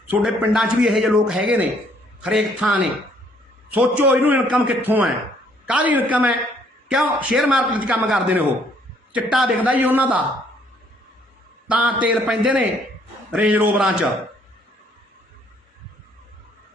ਤੁਹਾਡੇ ਪਿੰਡਾਂ 'ਚ ਵੀ ਇਹੋ ਜਿਹੇ ਲੋਕ ਹੈਗੇ ਨੇ, ਹਰੇਕ ਥਾਂ ਨੇ। ਸੋਚੋ ਇਹਨੂੰ ਇਨਕਮ ਕਿੱਥੋਂ ਹੈ? ਕਾਹਦੀ ਇਨਕਮ ਹੈ? ਕਿਉਂ? ਸ਼ੇਅਰ ਮਾਰਕੀਟ 'ਚ ਕੰਮ ਕਰਦੇ ਨੇ ਉਹ। ਚਿੱਟਾ ਵਿਕਦਾ ਹੀ ਉਹਨਾਂ ਦਾ। ਤਾਂ ਤੇਲ ਪੈਂਦੇ ਨੇ ਰੇਂਜ ਰੋਵਰਾਂ 'ਚ।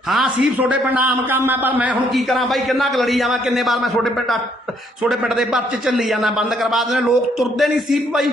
ਹਾਂ, ਸੀਪ ਤੁਹਾਡੇ ਪਿੰਡ ਆਮ ਕੰਮ ਹੈ, ਪਰ ਮੈਂ ਹੁਣ ਕੀ ਕਰਾਂ ਬਾਈ? ਕਿੰਨਾ ਕੁ ਲੜੀ ਜਾਵਾਂ, ਕਿੰਨੇ ਵਾਰ ਮੈਂ ਤੁਹਾਡੇ ਪਿੰਡ ਤੁਹਾਡੇ ਪਿੰਡ ਦੇ ਪਰਚ ਚੱਲੀ ਜਾਂਦਾ, ਬੰਦ ਕਰਵਾ ਦੇਣੇ ਲੋਕ ਤੁਰਦੇ ਨਹੀਂ ਸੀਪ ਬਾਈ।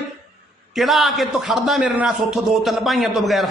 ਕਿਹੜਾ ਆ ਕੇ ਤੂੰ ਖੜਦਾ ਮੇਰੇ ਨਾਲ, ਸੋਥੋਂ ਦੋ ਤਿੰਨ ਭਾਈਆਂ ਤੋਂ ਬਗੈਰ?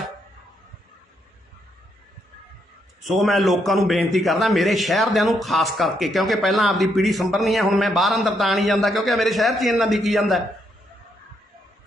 ਸੋ ਮੈਂ ਲੋਕਾਂ ਨੂੰ ਬੇਨਤੀ ਕਰਦਾ, ਮੇਰੇ ਸ਼ਹਿਰ ਦਿਆਂ ਨੂੰ ਖਾਸ ਕਰਕੇ, ਕਿਉਂਕਿ ਪਹਿਲਾਂ ਆਪਦੀ ਪੀੜ੍ਹੀ ਸੰਭਰਨੀ ਹੈ, ਹੁਣ ਮੈਂ ਬਾਹਰ ਅੰਦਰ ਤਾਂ ਨਹੀਂ ਜਾਂਦਾ, ਕਿਉਂਕਿ ਮੇਰੇ ਸ਼ਹਿਰ 'ਚ ਹੀ ਦੀ ਕੀ ਜਾਂਦਾ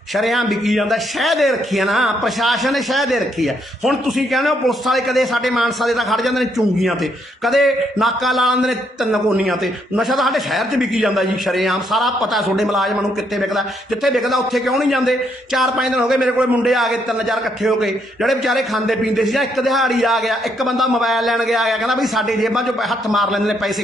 ਹੈ। ਸ਼ਰੇਆਮ ਵਿਕੀ ਜਾਂਦਾ, ਸ਼ਹਿ ਦੇ ਰੱਖੀ ਹੈ ਨਾ, ਪ੍ਰਸ਼ਾਸਨ ਨੇ ਸ਼ਹਿ ਦੇ ਰੱਖੀ ਹੈ ਹੁਣ ਤੁਸੀਂ ਕਹਿੰਦੇ ਹੋ ਪੁਲਿਸ ਵਾਲੇ ਕਦੇ ਸਾਡੇ ਮਾਨਸਾ ਦੇ ਤਾਂ ਖੜ ਜਾਂਦੇ ਨੇ ਚੁੰਗੀਆਂ ਤੇ, ਕਦੇ ਨਾਕਾ ਲਾ ਲੈਂਦੇ ਨੇ ਤਿੰਨ ਕੋਨੀਆਂ ਤੇ। ਨਸ਼ਾ ਤਾਂ ਸਾਡੇ ਸ਼ਹਿਰ 'ਚ ਵਿਕੀ ਜਾਂਦਾ ਜੀ, ਸ਼ਰੇਆਮ, ਸਾਰਾ ਪਤਾ ਤੁਹਾਡੇ ਮੁਲਾਜ਼ਮਾਂ ਨੂੰ ਕਿੱਥੇ ਵਿਕਦਾ, ਜਿੱਥੇ ਵਿਕਦਾ ਉੱਥੇ ਕਿਉਂ ਨਹੀਂ ਜਾਂਦੇ? ਚਾਰ ਪੰਜ ਦਿਨ ਹੋ ਗਏ ਮੇਰੇ ਕੋਲੇ ਮੁੰਡੇ ਆ ਗਏ, ਤਿੰਨ ਚਾਰ ਇਕੱਠੇ ਹੋ ਕੇ, ਜਿਹੜੇ ਵਿਚਾਰੇ ਖਾਂਦੇ ਪੀਂਦੇ ਸੀ ਜਾਂ ਇੱਕ ਦਿਹਾੜੀ ਆ ਗਿਆ, ਇੱਕ ਬੰਦਾ ਮੋਬਾਈਲ ਲੈਣ ਗਿਆ ਆ ਗਿਆ, ਕਹਿੰਦਾ ਵੀ ਸਾਡੇ ਜੇਬਾਂ 'ਚੋਂ ਹੱਥ ਮਾਰ ਲੈਂਦੇ ਨੇ ਪੈਸੇ,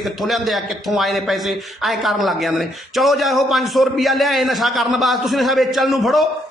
ਕਿੱਥੋਂ ਲਿਆਂਦੇ ਆ, ਕਿੱਥੋਂ ਆਏ ਨੇ ਪੈਸੇ, ਐਂ ਕਰਨ ਲੱਗ ਜਾਂਦੇ ਨੇ। ਚਲੋ ਜੇ ਉਹ 500 ਰੁਪਿਆ ਲਿਆਏ ਨਸ਼ਾ ਕਰਨ ਵਾਸਤੇ, ਤੁਸੀਂ ਨਸ਼ਾ ਵੇਚਣ ਨੂੰ ਫੜੋ।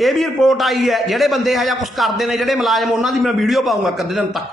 ਇਹ ਵੀ ਰਿਪੋਰਟ ਆਈ ਹੈ, ਜਿਹੜੇ ਬੰਦੇ ਇਹ ਜਾਂ ਕੁਝ ਕਰਦੇ ਨੇ, ਜਿਹੜੇ ਮੁਲਾਜ਼ਮ, ਉਹਨਾਂ ਦੀ ਮੈਂ ਵੀਡੀਓ ਪਾਉਂਗਾ ਕਦੇ ਦਿਨ ਤੱਕ।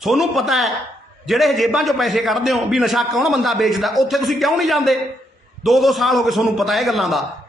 ਤੁਹਾਨੂੰ ਪਤਾ ਹੈ, ਜਿਹੜੇ ਇਹ ਜੇਬਾਂ 'ਚੋਂ ਪੈਸੇ ਕੱਢਦੇ ਹੋ, ਵੀ ਨਸ਼ਾ ਕੌਣ ਬੰਦਾ ਵੇਚਦਾ, ਉੱਥੇ ਤੁਸੀਂ ਕਿਉਂ ਨਹੀਂ ਜਾਂਦੇ? ਦੋ ਦੋ ਸਾਲ ਹੋ ਗਏ ਤੁਹਾਨੂੰ ਪਤਾ ਇਹ ਗੱਲਾਂ ਦਾ।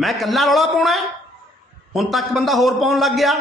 ਮੈਂ ਇਕੱਲਾ ਰੌਲਾ ਪਾਉਣਾ ਹੁਣ ਤੱਕ ਬੰਦਾ ਹੋਰ ਪਾਉਣ ਲੱਗ ਗਿਆ।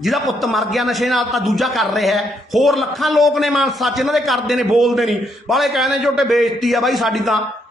ਜਿਹਦਾ ਪੁੱਤ ਮਰ ਗਿਆ ਨਸ਼ੇ ਨਾਲ, ਤਾਂ ਦੂਜਾ ਕਰ ਰਿਹਾ ਹੈ। ਹੋਰ ਲੱਖਾਂ ਲੋਕ ਨੇ ਮਾਨ ਸੱਚ ਇਹਨਾਂ ਦੇ ਕਰਦੇ ਨੇ, ਬੋਲਦੇ ਨਹੀਂ। ਬਾਲੇ ਕਹਿੰਦੇ ਝੋਟੇ ਬੇਇੱਜ਼ਤੀ ਆ ਬਾਈ ਸਾਡੀ ਤਾਂ।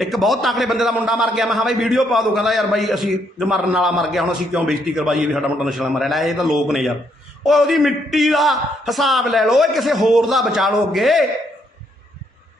ਇੱਕ ਬਹੁਤ ਤਾਕੜੇ ਬੰਦੇ ਦਾ ਮੁੰਡਾ ਮਰ ਗਿਆ, ਮੈਂ ਹਾਂ ਬਾਈ ਵੀਡੀਓ ਪਾ ਦੋ ਕਹਿੰਦਾ ਯਾਰ ਬਾਈ ਅਸੀਂ ਜੇ ਮਰਨ ਵਾਲਾ ਮਰ ਗਿਆ, ਹੁਣ ਅਸੀਂ ਕਿਉਂ ਬੇਇੱਜ਼ਤੀ ਕਰਵਾਈਏ ਵੀ ਸਾਡਾ ਮੁੰਡਾ ਨਸ਼ਾ ਨਾਲ ਮਰਿਆ। ਲੈ, ਇਹ ਤਾਂ ਲੋਕ ਨੇ ਯਾਰ। ਉਹ ਉਹਦੀ ਮਿੱਟੀ ਦਾ ਹਿਸਾਬ ਲੈ ਲਓ, ਇਹ ਕਿਸੇ ਹੋਰ ਦਾ ਬਚਾ ਲਓ ਅੱਗੇ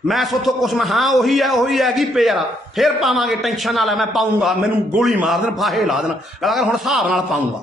ਮੈਂ ਸੋਥੋਂ ਕੁਛ, ਮੈਂ ਹਾਂ, ਉਹੀ ਹੈ ਉਹੀ ਹੈ ਕੀ ਪਿਆਰਾ ਫਿਰ ਪਾਵਾਂਗੇ, ਟੈਨਸ਼ਨ ਨਾਲ ਮੈਂ ਪਾਉਂਗਾ, ਮੈਨੂੰ ਗੋਲੀ ਮਾਰ ਦੇਣ, ਫਾਹੇ ਲਾ ਦੇਣ। ਕਹਿੰਦਾ, ਹੁਣ ਹਿਸਾਬ ਨਾਲ ਪਾਉਂਗਾ।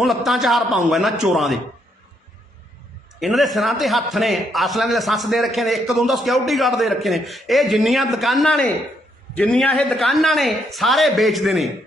ਹੁਣ ਲੱਤਾਂ ਚਾਰ ਪਾਉਂਗਾ, ਇਹਨਾਂ ਚੋਰਾਂ ਦੇ। ਇਹਨਾਂ ਦੇ ਸਿਰਾਂ ਤੇ ਹੱਥ ਨੇ, ਅਸਲਾਂ ਦੇ ਲਾਇਸੈਂਸ ਦੇ ਰੱਖੇ ਨੇ, ਇੱਕ ਦੋ ਦਾ ਸਿਕਿਉਰਿਟੀ ਗਾਰਡ ਦੇ ਰੱਖੇ ਨੇ। ਇਹ ਜਿੰਨੀਆਂ ਦੁਕਾਨਾਂ ਨੇ, ਜਿੰਨੀਆਂ ਇਹ ਦੁਕਾਨਾਂ ਨੇ, ਸਾਰੇ ਵੇਚਦੇ ਨੇ।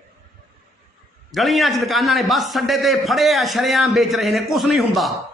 ਗਲੀਆਂ 'ਚ ਦੁਕਾਨਾਂ ਨੇ, ਬੱਸ ਅੱਡੇ ਤੇ ਫੜੇ ਆ, ਸ਼ਰੇਆਮ ਵੇਚ ਰਹੇ ਨੇ ਕੁਝ ਨਹੀਂ ਹੁੰਦਾ।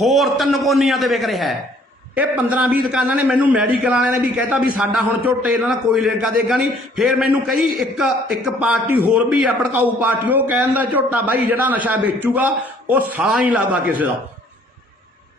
ਹੋਰ ਤਿੰਨ ਕੋਨੀਆਂ ਤੇ ਵਿਕ ਰਿਹਾ ਹੈ। ਇਹ 15 20 ਦੁਕਾਨਾਂ ਨੇ, ਮੈਨੂੰ ਮੈਡੀਕਲ ਵਾਲਿਆਂ ਨੇ ਵੀ ਕਹਿਤਾ ਵੀ ਸਾਡਾ ਹੁਣ ਝੋਟੇ ਇਹਨਾਂ ਨਾਲ ਕੋਈ ਲੇਗਾ ਦੇਗਾ ਨਹੀਂ। ਫਿਰ ਮੈਨੂੰ ਕਈ ਇੱਕ ਇੱਕ ਪਾਰਟੀ ਹੋਰ ਵੀ ਹੈ, ਭੜਕਾਊ ਪਾਰਟੀ, ਉਹ ਕਹਿੰਦਾ ਝੋਟਾ ਬਾਈ ਜਿਹੜਾ ਨਸ਼ਾ ਵੇਚੂਗਾ, ਉਹ ਸਾਲਾ ਹੀ ਲੱਗਦਾ ਕਿਸੇ ਦਾ।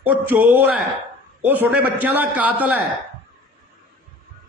ਉਹ ਚੋਰ ਹੈ। ਉਹ ਛੋਟੇ ਬੱਚਿਆਂ ਦਾ ਕਾਤਲ ਹੈ।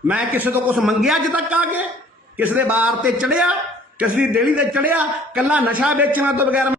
ਮੈਂ ਕਿਸੇ ਤੋਂ ਕੁਝ ਮੰਗਿਆ ਅੱਜ ਤੱਕ ਆ ਕੇ? ਕਿਸੇ ਦੇ ਬਾਰ ਤੇ ਚੜਿਆ? ਕਿਸੇ ਦੀ ਡੇਲੀ ਤੇ ਚੜਿਆ? ਕੱਲਾ ਨਸ਼ਾ ਵੇਚਣਾ ਤੋਂ ਬਗੈਰ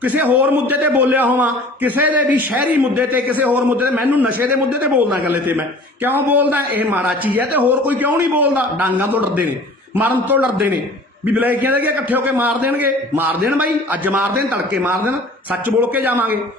ਕਿਸੇ ਹੋਰ ਮੁੱਦੇ ਤੇ ਬੋਲਿਆ ਹੋਵਾਂ? ਕਿਸੇ ਦੇ ਵੀ ਸ਼ਹਿਰੀ ਮੁੱਦੇ ਤੇ, ਕਿਸੇ ਹੋਰ ਮੁੱਦੇ ਤੇ ਮੈਨੂੰ ਨਸ਼ੇ ਦੇ ਮੁੱਦੇ ਤੇ ਬੋਲਦਾ ਗੱਲੇ ਤੇ ਮੈਂ। ਕਿਉਂ ਬੋਲਦਾ? ਇਹ ਮਾੜਾ ਚੀਜ਼ ਹੈ ਤੇ ਹੋਰ ਕੋਈ ਕਿਉਂ ਨਹੀਂ ਬੋਲਦਾ? ਡਾਂਗਾਂ ਤੋਂ ਡਰਦੇ ਨੇ, ਮਰਨ ਤੋਂ ਡਰਦੇ ਨੇ। ਵੀ ਬਲੈਕੀਆਂ ਦੇ ਇਕੱਠੇ ਹੋ ਕੇ ਮਾਰ ਦੇਣਗੇ। ਮਾਰ ਦੇਣ ਬਾਈ, ਅੱਜ ਮਾਰ ਦੇਣ, ਤੜਕੇ ਮਾਰ ਦੇਣ, ਸੱਚ ਬੋਲ ਕੇ ਜਾਵਾਂਗੇ।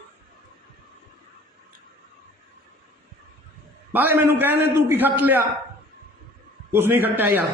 ਬਾਲੇ ਮੈਨੂੰ ਕਹਿੰਦੇ, ਤੂੰ ਕੀ ਖੱਟ ਲਿਆ? ਕੁਛ ਨਹੀਂ ਖੱਟਿਆ ਯਾਰ,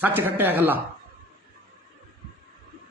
ਸੱਚ ਖੱਟਿਆ ਗੱਲਾਂ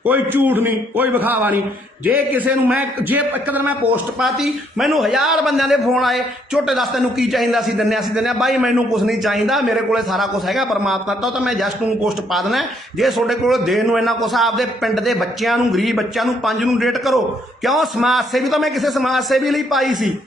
ਕੋਈ ਝੂਠ ਨਹੀਂ, ਕੋਈ ਵਿਖਾਵਾ ਨਹੀਂ। ਜੇ ਕਿਸੇ ਨੂੰ ਮੈਂ, ਜੇ ਇੱਕ ਦਿਨ ਮੈਂ ਪੋਸਟ ਪਾਤੀ, ਮੈਨੂੰ ਹਜ਼ਾਰ ਬੰਦਿਆਂ ਦੇ ਫੋਨ ਆਏ, ਛੋਟੇ ਦੱਸ ਤੈਨੂੰ ਕੀ ਚਾਹੀਦਾ? ਸੀ ਦਿੰਨੇ ਅਸੀਂ ਦਿੰਨੇ ਬਾਈ, ਮੈਨੂੰ ਕੁਝ ਨਹੀਂ ਚਾਹੀਦਾ, ਮੇਰੇ ਕੋਲੇ ਸਾਰਾ ਕੁਝ ਹੈਗਾ, ਪਰਮਾਤਮਾ ਤੋਂ ਤਾਂ ਮੈਂ ਜਸਟ ਨੂੰ ਪੋਸਟ ਪਾ ਦੇਣਾ ਜੇ ਤੁਹਾਡੇ ਕੋਲ ਦੇਣ ਨੂੰ ਇੰਨਾ ਕੁਛ ਆਪਦੇ ਪਿੰਡ ਦੇ ਬੱਚਿਆਂ ਨੂੰ, ਗਰੀਬ ਬੱਚਿਆਂ ਨੂੰ ਪੰਜ ਨੂੰ ਡੇਟ ਕਰੋ। ਕਿਉਂ? ਸਮਾਜ ਸੇਵੀ ਤਾਂ ਮੈਂ ਕਿਸੇ ਸਮਾਜ ਸੇਵੀ ਲਈ ਪਾਈ ਸੀ।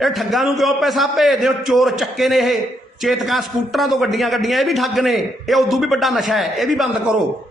ਇਹ ਠੱਗਾਂ ਨੂੰ ਕਿਉਂ ਪੈਸਾ ਭੇਜਦੇ ਹੋ? ਚੋਰ ਚੱਕੇ ਨੇ ਇਹ। ਚੇਤਕਾਂ ਸਕੂਟਰਾਂ ਤੋਂ ਗੱਡੀਆਂ ਗੱਡੀਆਂ ਇਹ ਵੀ ਠੱਗ ਨੇ। ਇਹ ਉਦੋਂ ਵੀ ਵੱਡਾ ਨਸ਼ਾ ਹੈ, ਇਹ ਵੀ ਬੰਦ ਕਰੋ।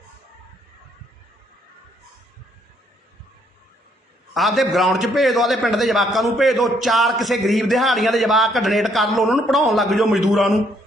ਆਪਦੇ ਗਰਾਊਂਡ 'ਚ ਭੇਜ ਦਿਓ ਆਪਦੇ ਪਿੰਡ ਦੇ ਜਵਾਕਾਂ ਨੂੰ ਭੇਜ ਦਿਓ ਚਾਰ ਕਿਸੇ ਗਰੀਬ ਦਿਹਾੜੀਆਂ ਦੇ ਜਵਾਕ ਡੋਨੇਟ ਕਰ ਲਓ, ਉਹਨਾਂ ਨੂੰ ਪੜਾਉਣ ਲੱਗ ਜਾਓ ਮਜ਼ਦੂਰਾਂ ਨੂੰ।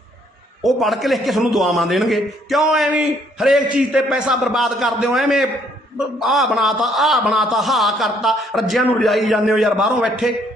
ਉਹ ਪੜ੍ਹ ਕੇ ਲਿਖ ਕੇ ਤੁਹਾਨੂੰ ਦੁਆਵਾਂ ਦੇਣਗੇ। ਕਿਉਂ ਐਵੇਂ ਹਰੇਕ ਚੀਜ਼ ਤੇ ਪੈਸਾ ਬਰਬਾਦ ਕਰਦੇ ਹੋ? ਐਵੇਂ ਆਹ ਬਣਾਤਾ ਆਹ ਬਣਾਤਾ, ਹਾ ਕਰਤਾ। ਰੱਜਿਆਂ ਨੂੰ ਲਿਜਾਈ ਜਾਂਦੇ ਹੋ ਯਾਰ, ਬਾਹਰੋਂ ਬੈਠੇ।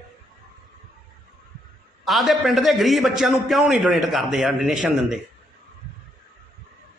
ਆਪਦੇ ਪਿੰਡ ਦੇ ਗਰੀਬ ਬੱਚਿਆਂ ਨੂੰ ਕਿਉਂ ਨਹੀਂ ਡੋਨੇਟ ਕਰਦੇ ਆ ਡੋਨੇਸ਼ਨ ਦਿੰਦੇ?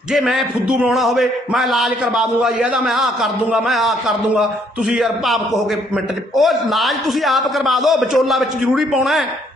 ਜੇ ਮੈਂ ਫੁੱਦੂ ਬਣਾਉਣਾ ਹੋਵੇ, ਮੈਂ ਇਲਾਜ ਕਰਵਾ ਦੂੰਗਾ ਜੀ, ਇਹਦਾ ਮੈਂ ਆਹ ਕਰ ਦੂੰਗਾ, ਮੈਂ ਆਹ ਕਰ ਦੂੰਗਾ। ਤੁਸੀਂ ਯਾਰ ਭਾਵਕ ਹੋ ਕੇ ਮਿੰਟ 'ਚ ਉਹ ਇਲਾਜ ਤੁਸੀਂ ਆਪ ਕਰਵਾ ਦਿਓ, ਵਿਚੋਲਾ ਵਿੱਚ ਜ਼ਰੂਰੀ ਪਾਉਣਾ ਹੈ।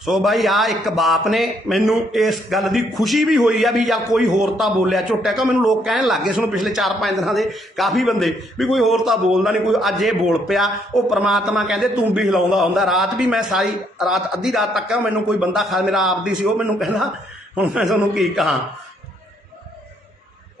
ਸੋ ਬਾਈ ਆ ਇੱਕ ਬਾਪ ਨੇ ਮੈਨੂੰ ਇਸ ਗੱਲ ਦੀ ਖੁਸ਼ੀ ਵੀ ਹੋਈ ਆ ਵੀ ਯਾਰ ਕੋਈ ਹੋਰ ਤਾਂ ਬੋਲਿਆ ਝੋਟਿਆ ਕਾ ਮੈਨੂੰ ਲੋਕ ਕਹਿਣ ਲੱਗੇ ਸਾਨੂੰ ਪਿਛਲੇ 4-5 ਦਿਨਾਂ ਦੇ ਕਾਫੀ ਬੰਦੇ ਵੀ ਕੋਈ ਹੋਰ ਤਾਂ ਬੋਲਦਾ ਨਹੀਂ, ਕੋਈ ਅੱਜ ਇਹ ਬੋਲ ਪਿਆ। ਉਹ ਪ੍ਰਮਾਤਮਾ ਕਹਿੰਦੇ, ਤੂੰ ਵੀ ਹਿਲਾਉਂਦਾ ਹੁੰਦਾ। ਰਾਤ ਵੀ ਮੈਂ ਸਾਰੀ, ਰਾਤ, ਅੱਧੀ ਰਾਤ ਤੱਕ ਮੈਨੂੰ ਕੋਈ ਬੰਦਾ ਖਾ, ਮੇਰਾ ਆਪਦੀ ਸੀ, ਉਹ ਮੈਨੂੰ ਕਹਿੰਦਾ, ਹੁਣ ਮੈਂ ਤੁਹਾਨੂੰ ਕੀ ਕਹਾਂ?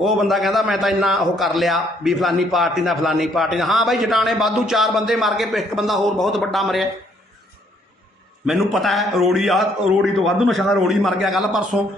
ਉਹ ਬੰਦਾ ਕਹਿੰਦਾ, ਮੈਂ ਤਾਂ ਇੰਨਾ ਉਹ ਕਰ ਲਿਆ ਵੀ ਫਲਾਨੀ ਪਾਰਟੀ ਨਾਲ ਫਲਾਨੀ ਪਾਰਟੀ ਨਾਲ। ਹਾਂ ਬਾਈ, ਜਟਾਣੇ ਬਾਦੂ ਚਾਰ ਬੰਦੇ ਮਾਰ ਕੇ ਇੱਕ ਬੰਦਾ ਹੋਰ ਬਹੁਤ ਵੱਡਾ ਮਰਿਆ। ਮੈਨੂੰ ਪਤਾ ਹੈ, ਰੋੜੀ ਆ, ਰੋੜੀ ਤੋਂ ਵੱਧ ਨਸ਼ਾ ਦਾ ਰੋੜੀ ਮਰ ਗਿਆ ਕੱਲ ਪਰਸੋਂ।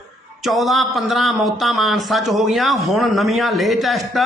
14 15 ਮੌਤਾਂ ਮਾਨਸਾ ਚ ਹੋ ਗਈਆਂ, ਹੁਣ ਨਵੀਆਂ ਲੇਟੈਸਟ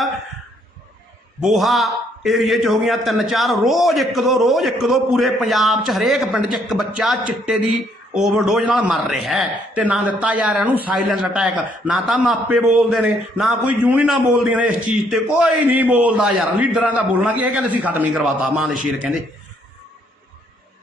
ਬੋਹਾ ਏਰੀਏ ਚ ਹੋ ਗਈਆਂ ਤਿੰਨ ਚਾਰ, ਰੋਜ਼ ਇੱਕ ਦੋ, ਰੋਜ਼ ਇੱਕ ਦੋ ਪੂਰੇ ਪੰਜਾਬ ਚ, ਹਰੇਕ ਪਿੰਡ ਚ ਇੱਕ ਬੱਚਾ ਚਿੱਟੇ ਦੀ ਓਵਰਡੋਜ਼ ਨਾਲ ਮਰ ਰਿਹਾ ਹੈ। ਤੇ ਨਾ ਦਿੱਤਾ ਜਾ ਰਿਹਾ ਨੂੰ ਸਾਇਲੈਂਟ ਅਟੈਕ ਨਾ ਤਾਂ ਮਾਪੇ ਬੋਲਦੇ ਨੇ, ਨਾ ਕੋਈ ਯੂਨੀਅਨਾਂ ਬੋਲਦੀਆਂ ਨੇ ਇਸ ਚੀਜ਼ ਤੇ, ਕੋਈ ਨਹੀਂ ਬੋਲਦਾ ਯਾਰ, ਲੀਡਰਾਂ ਦਾ ਬੋਲਣਾ ਕਿ ਇਹ ਕਹਿੰਦੇ ਸੀ ਖਤਮ ਹੀ ਕਰਵਾਤਾ, ਮਾਂ ਦੇ ਸ਼ੇਰ ਕਹਿੰਦੇ।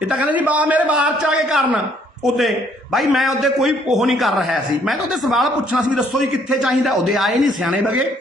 ਇਹ ਤਾਂ ਕਹਿੰਦੇ ਜੀ ਬਾ ਮੇਰੇ ਬਾਹਰ ਚ ਆ ਕੇ ਕਰਨ। ਉਹਦੇ ਬਾਈ, ਮੈਂ ਉਹਦੇ ਕੋਈ ਉਹ ਨਹੀਂ ਕਰ ਰਿਹਾ ਸੀ। ਮੈਂ ਤਾਂ ਉਹਦੇ ਸਵਾਲ ਪੁੱਛਣਾ ਸੀ ਵੀ ਦੱਸੋ ਜੀ, ਕਿੱਥੇ ਚਾਹੀਦਾ? ਉਹਦੇ ਆਏ ਨਹੀਂ ਸਿਆਣੇ ਬਗੇ।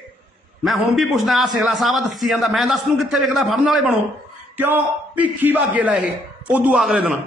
ਮੈਂ ਹੁਣ ਵੀ ਪੁੱਛਦਾ ਆ ਸਿੰਗਲਾ ਸਾਹਿਬ ਦੱਸੀ ਜਾਂਦਾ। ਮੈਂ ਦੱਸ ਨੂੰ ਕਿੱਥੇ ਵਿਕਦਾ, ਫੜਨ ਵਾਲੇ ਬਣੋ। ਕਿਉਂ? ਭੀਖੀ ਭਾਗੇ ਲੈ ਇਹ। ਉਦੋਂ ਅਗਲੇ ਦਿਨ।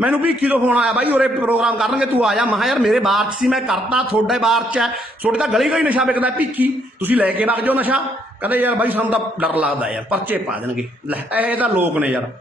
ਮੈਨੂੰ ਭੀਖੀ ਤੋਂ ਫੋਨ ਆਇਆ, ਬਾਈ, ਉਰੇ ਪ੍ਰੋਗਰਾਮ ਕਰਨਗੇ, ਤੂੰ ਆ ਜਾ। ਮੈਂ ਕਿਹਾ, ਯਾਰ, ਮੇਰੇ ਬਾਹਰ ਚ ਸੀ, ਮੈਂ ਕਰਤਾ, ਤੁਹਾਡੇ ਬਾਹਰ ਚ ਹੈ। ਤੁਹਾਡੇ ਤਾਂ ਗਲੀ ਗਲੀ ਨਸ਼ਾ ਵਿਕਦਾ, ਭੀਖੀ। ਤੁਸੀਂ ਲੈ ਕੇ ਵਗ ਜਾਓ ਨਸ਼ਾ। ਕਹਿੰਦੇ, ਯਾਰ, ਬਾਈ, ਸਾਨੂੰ ਤਾਂ ਡਰ ਲੱਗਦਾ ਯਾਰ, ਪਰਚੇ ਪਾ ਦੇਣਗੇ। ਲੈ, ਇਹ ਤਾਂ ਲੋਕ ਨੇ ਯਾਰ।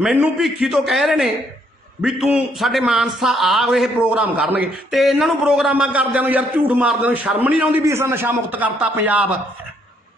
ਮੈਨੂੰ ਭੀਖੀ ਤੋਂ ਕਹਿ ਰਹੇ ਨੇ ਵੀ ਤੂੰ ਸਾਡੇ ਮਾਨਸਾ ਆ, ਇਹ ਪ੍ਰੋਗਰਾਮ ਕਰਨਗੇ। ਤੇ ਇਹਨਾਂ ਨੂੰ ਪ੍ਰੋਗਰਾਮਾਂ ਕਰਦਿਆਂ ਨੂੰ ਯਾਰ ਝੂਠ ਮਾਰਦਿਆਂ ਨੂੰ ਸ਼ਰਮ ਨਹੀਂ ਆਉਂਦੀ ਵੀ ਅਸਾਂ ਨਸ਼ਾ ਮੁਕਤ ਕਰਤਾ ਪੰਜਾਬ।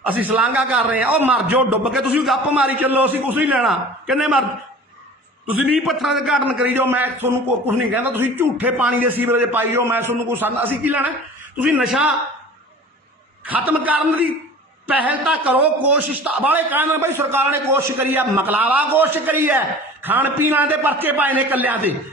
ਅਸੀਂ ਸਲਾਂਗਾ ਕਰ ਰਹੇ ਆ ਉਹ ਮਰ ਜਾਓ, ਡੁੱਬ ਕੇ ਤੁਸੀਂ ਗੱਪ ਮਾਰੀ ਚੱਲੋ, ਅਸੀਂ ਕੁਝ ਨਹੀਂ ਲੈਣਾ। ਕਿੰਨੇ ਮਰ ਤੁਸੀਂ ਨਹੀਂ ਪੱਥਰਾਂ ਦੇ ਘਾਟਨ ਕਰੀ ਜਾਓ, ਮੈਂ ਤੁਹਾਨੂੰ ਕੋਈ ਕੁਝ ਨਹੀਂ ਕਹਿੰਦਾ, ਤੁਸੀਂ ਝੂਠੇ ਪਾਣੀ ਦੇ ਸੀਵਰੇਜ ਪਾਈ ਜਾਓ, ਮੈਂ ਤੁਹਾਨੂੰ ਕੋਈ ਸਾਨੂੰ ਅਸੀਂ ਕੀ ਲੈਣਾ? ਤੁਸੀਂ ਨਸ਼ਾ ਖਤਮ ਕਰਨ ਦੀ ਪਹਿਲ ਤਾਂ ਕਰੋ ਕੋਸ਼ਿਸ਼ ਤਾਂ ਵਾਲੇ ਕਹਿੰਦੇ ਨੇ ਬਈ ਸਰਕਾਰ ਨੇ ਕੋਸ਼ਿਸ਼ ਕਰੀ ਆ ਮਕਲਾਵਾ ਕੋਸ਼ਿਸ਼ ਕਰੀ ਹੈ ਖਾਣ ਪੀਣ ਵਾਲਿਆਂ ਦੇ ਪਰਚੇ ਪਾਏ ਨੇ ਕੱਲਿਆਂ ਤੇ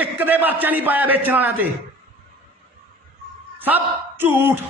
ਇੱਕ ਦੇ ਪਰਚਾ ਨਹੀਂ ਪਾਇਆ ਵੇਚਣ ਵਾਲਿਆਂ ਤੇ। ਸਭ ਝੂਠ।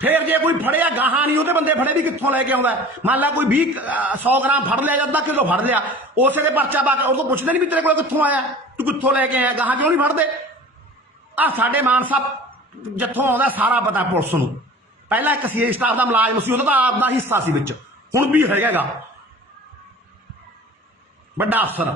ਫੇਰ ਜੇ ਕੋਈ ਫੜਿਆ ਗਾਹਾਂ ਨਹੀਂ ਉਹਦੇ ਬੰਦੇ ਫੜੇ ਵੀ ਕਿੱਥੋਂ ਲੈ ਕੇ ਆਉਂਦਾ? ਮੰਨ ਲਾ ਕੋਈ 20 ਅਹ, 100 ਗ੍ਰਾਮ ਫੜ ਲਿਆ ਜਾਂ ਅੱਧਾ ਕਿਲੋ ਫੜ ਲਿਆ ਉਸੇ ਦੇ ਪਰਚਾ ਪਾ ਕੇ ਉਹ ਤੋਂ ਪੁੱਛਦੇ ਨਹੀਂ ਵੀ ਤੇਰੇ ਕੋਲ ਕਿੱਥੋਂ ਆਇਆ? ਤੂੰ ਕਿੱਥੋਂ ਲੈ ਕੇ ਆਇਆ? ਗਾਹਾਂ ਕਿਉਂ ਨਹੀਂ ਫੜਦੇ? ਆ ਸਾਡੇ ਮਾਨ ਸਾਹਿਬ ਜਿੱਥੋਂ ਆਉਂਦਾ ਸਾਰਾ ਪਤਾ ਪੁਲਿਸ ਨੂੰ। ਪਹਿਲਾਂ ਇੱਕ ਸੀ ਸਟਾਫ ਦਾ ਮੁਲਾਜ਼ਮ ਸੀ ਉਹਦਾ ਤਾਂ ਆਪ ਦਾ ਹਿੱਸਾ ਸੀ ਵਿੱਚ। ਹੁਣ ਵੀ ਹੈਗਾਗਾ ਵੱਡਾ ਅਫਸਰ।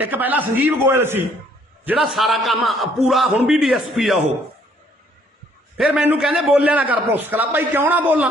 ਇੱਕ ਪਹਿਲਾਂ ਸੰਜੀਵ ਗੋਇਲ ਸੀ, ਜਿਹੜਾ ਸਾਰਾ ਕੰਮ, ਪੂਰਾ ਹੁਣ ਵੀ ਡੀਐਸਪੀ ਆ ਉਹ। ਫਿਰ ਮੈਨੂੰ ਕਹਿੰਦੇ, ਬੋਲਿਆ ਨਾ ਕਰ ਪੁਲਿਸ ਭਾਈ ਕਿਉਂ ਨਾ ਬੋਲਾਂ?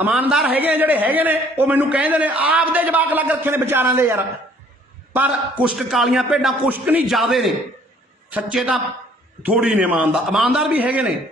ਇਮਾਨਦਾਰ ਹੈਗੇ ਆ ਜਿਹੜੇ ਹੈਗੇ ਨੇ, ਉਹ ਮੈਨੂੰ ਕਹਿੰਦੇ ਨੇ ਆਪਦੇ ਜਵਾਕ ਲੱਗ ਰੱਖੇ ਨੇ ਵਿਚਾਰਾਂ ਦੇ ਯਾਰ। ਪਰ ਕੁਸ਼ਕ ਕਾਲੀਆਂ ਭੇਡਾਂ ਕੁਸ਼ਕ ਨਹੀਂ ਜ਼ਿਆਦੇ ਨੇ। ਸੱਚੇ ਤਾਂ ਥੋੜੀ ਨੇ ਇਮਾਨਦਾਰ। ਇਮਾਨਦਾਰ ਵੀ ਹੈਗੇ ਨੇ।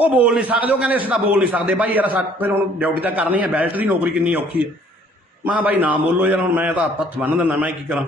ਉਹ ਬੋਲ ਨਹੀਂ ਸਕਦੇ ਉਹ ਕਹਿੰਦੇ ਅਸੀਂ ਤਾਂ ਬੋਲ ਨਹੀਂ ਸਕਦੇ। ਬਾਈ ਯਾਰ ਸਾ ਫਿਰ ਹੁਣ ਡਿਊਟੀ ਤਾਂ ਕਰਨੀ ਹੈ ਬੈਲਟ ਦੀ ਨੌਕਰੀ ਕਿੰਨੀ ਔਖੀ ਹੈ। ਮੈਂ ਕਿਹਾ ਬਾਈ ਨਾ ਬੋਲੋ ਯਾਰ ਹੁਣ ਮੈਂ ਤਾਂ ਹੱਥ ਬੰਨ ਦਿੰਦਾ ਮੈਂ ਕੀ ਕਰਾਂ?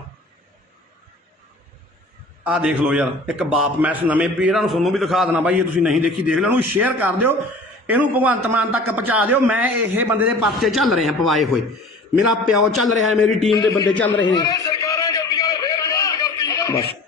ਆਹ ਦੇਖ ਲਓ ਯਾਰ ਇੱਕ ਬਾਪ ਮੈਸ ਨਵੇਂ ਪੀਰਾਂ ਨੂੰ ਤੁਹਾਨੂੰ ਵੀ ਦਿਖਾ ਦੇਣਾ ਬਾਈ ਇਹ ਤੁਸੀਂ ਨਹੀਂ ਦੇਖੀ ਦੇਖ ਲੈਣਾ ਸ਼ੇਅਰ ਕਰ ਦਿਓ। ਇਹਨੂੰ ਭਗਵੰਤ ਮਾਨ ਤੱਕ ਪਹੁੰਚਾ ਦਿਓ। ਮੈਂ ਇਹ ਬੰਦੇ ਦੇ ਪਰਚੇ ਚੱਲ ਰਹੇ ਆ ਪਵਾਏ ਹੋਏ। ਮੇਰਾ ਪਿਓ ਚੱਲ ਰਿਹਾ ਹੈ ਮੇਰੀ ਟੀਮ ਦੇ ਬੰਦੇ ਚੱਲ ਰਹੇ ਨੇ। ਸਰਕਾਰਾਂ ਫੇਰ ਕਰਤੀ। ਬਸ।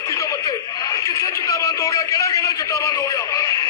ਦਵਾਉਣਾ ਤੋਂ ਪੱਤੇ ਕਿੱਥੇ ਚਿੱਟਾ ਬੰਦ ਹੋ ਗਿਆ? ਕਿਹੜਾ ਕਿਹੜਾ ਚਿੱਟਾ ਬੰਦ ਹੋ ਗਿਆ?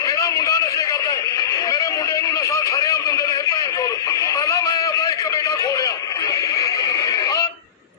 ਮੇਰਾ ਮੁੰਡਾ ਨਸ਼ੇ ਕਰਦਾ ਹੈ। ਮੇਰੇ ਮੁੰਡੇ ਨੂੰ ਨਸ਼ਾ ਸਾਰੇ ਆਪ ਦਿੰਦੇ ਨੇ ਭੈਣ ਚੋਦ ਪਹਿਲਾਂ ਮੈਂ ਆਪਣਾ ਇੱਕ ਬੇਟਾ ਖੋਲਿਆ।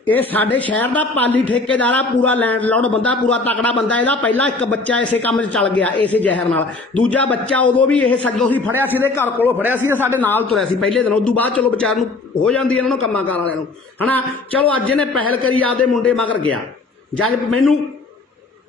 ਇਹ ਸਾਡੇ ਸ਼ਹਿਰ ਦਾ ਪਾਲੀ ਠੇਕੇਦਾਰ ਆ, ਪੂਰਾ ਲੈਂਡਲੌਰਡ ਬੰਦਾ, ਪੂਰਾ ਤਕੜਾ ਬੰਦਾ। ਇਹਦਾ ਪਹਿਲਾ ਇੱਕ ਬੱਚਾ ਇਸੇ ਕੰਮ 'ਚ ਚੱਲ ਗਿਆ, ਇਸੇ ਜ਼ਹਿਰ ਨਾਲ। ਦੂਜਾ ਬੱਚਾ ਉਦੋਂ ਵੀ ਇਹ ਸੱਜੋ ਸੀ, ਫੜਿਆ ਸੀ, ਇਹਦੇ ਘਰ ਕੋਲੋਂ ਫੜਿਆ ਸੀ ਸਾਡੇ ਨਾਲ ਤੁਰਿਆ ਸੀ ਪਹਿਲੇ ਦਿਨ। ਉਦੋਂ ਬਾਅਦ ਚਲੋ ਵਿਚਾਰ ਨੂੰ ਹੋ ਜਾਂਦੀ ਇਹਨਾਂ ਨੂੰ ਕੰਮਾਂ ਕਾਰ ਵਾਲਿਆਂ ਨੂੰ। ਹਨਾ? ਚਲੋ ਅੱਜ ਇਹਨੇ ਪਹਿਲ ਕਰੀ, ਆਪਦੇ ਮੁੰਡੇ ਮਗਰ ਗਿਆ। ਜਦ ਮੈਨੂੰ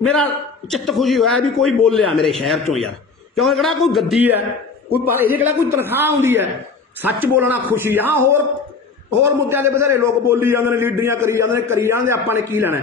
ਮੇਰਾ ਚਿੱਤ ਖੁਸ਼ੀ ਹੋਇਆ ਵੀ ਕੋਈ ਬੋਲਿਆ ਮੇਰੇ ਸ਼ਹਿਰ ਚੋਂ ਯਾਰ। ਕਿਉਂਕਿ ਕਿਹੜਾ ਕੋਈ ਗੱਦੀ ਹੈ? ਕੋਈ ਇਹਦੇ ਕਿਹੜਾ ਕੋਈ ਤਨਖਾਹ ਆਉਂਦੀ ਹੈ? ਸੱਚ ਬੋਲਣਾ ਖੁਸ਼ੀ ਆ। ਹਾਂ, ਹੋਰ ਹੋਰ ਮੁੱਦਿਆਂ ਦੇ ਬਥੇਰੇ ਲੋਕ ਬੋਲੀ ਜਾਂਦੇ ਨੇ, ਲੀਡਰੀਆਂ ਕਰੀ ਜਾਂਦੇ ਨੇ, ਕਰੀ ਜਾਂਦੇ ਆਪਾਂ ਨੇ ਕੀ ਲੈਣਾ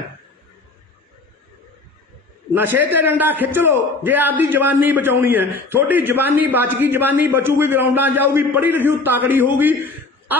ਨਸ਼ੇ ਤੇ ਡੰਡਾ ਖਿੱਚ ਲਓ, ਜੇ ਆਪਦੀ ਜਵਾਨੀ ਬਚਾਉਣੀ ਹੈ। ਤੁਹਾਡੀ ਜਵਾਨੀ ਬਚ ਗਈ, ਜਵਾਨੀ ਬਚੂਗੀ, ਗਰਾਊਂਡਾਂ ਜਾਊਗੀ, ਪੜ੍ਹੀ ਲਿਖੀ ਤਾਕੜੀ ਹੋਊਗੀ,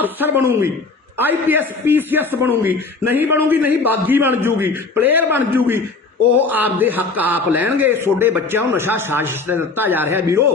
ਅਫਸਰ ਬਣੂਗੀ ਆਈਪੀਐਸ ਪੀਸੀਐਸ ਬਣੂਗੀ। ਨਹੀਂ ਬਣੂਗੀ, ਨਹੀਂ ਬਾਗੀ ਬਣ ਜੂਗੀ, ਪਲੇਅਰ ਬਣ ਜੂਗੀ। ਉਹ ਆਪਦੇ ਹੱਕ ਆਪ ਲੈਣਗੇ, ਤੁਹਾਡੇ ਬੱਚਿਆਂ ਨੂੰ ਨਸ਼ਾ ਸਾਜ਼ਿਸ਼ ਤੇ ਦਿੱਤਾ ਜਾ ਰਿਹਾ ਵੀਰੋ,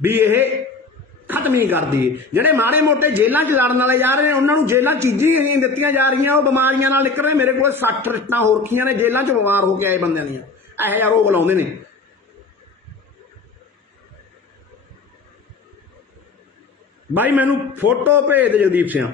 ਵੀ ਇਹ ਖਤਮ ਨਹੀਂ ਕਰਦੀ ਜਿਹੜੇ ਮਾੜੇ ਮੋਟੇ ਜੇਲ੍ਹਾਂ 'ਚ ਲੜਨ ਵਾਲੇ ਜਾ ਰਹੇ ਨੇ, ਉਹਨਾਂ ਨੂੰ ਜੇਲ੍ਹਾਂ ਚੀਜ਼ਾਂ ਹੀ ਦਿੱਤੀਆਂ ਜਾ ਰਹੀਆਂ, ਉਹ ਬਿਮਾਰੀਆਂ ਨਾਲ ਨਿਕਲ ਰਹੇ ਮੇਰੇ ਕੋਲ 60 ਰਿੱਟਾਂ ਹੋ ਨੇ, ਜੇਲ੍ਹਾਂ 'ਚ ਬਿਮਾਰ ਹੋ ਕੇ ਆਏ ਬੰਦਿਆਂ ਦੀਆਂ। ਇਹੋ ਜਿਹਾ ਰੋਗ ਲਾਉਂਦੇ ਨੇ। ਬਾਈ, ਮੈਨੂੰ ਫੋਟੋ ਭੇਜ ਦੇ ਜਗਦੀਪ ਸਿੰਘ।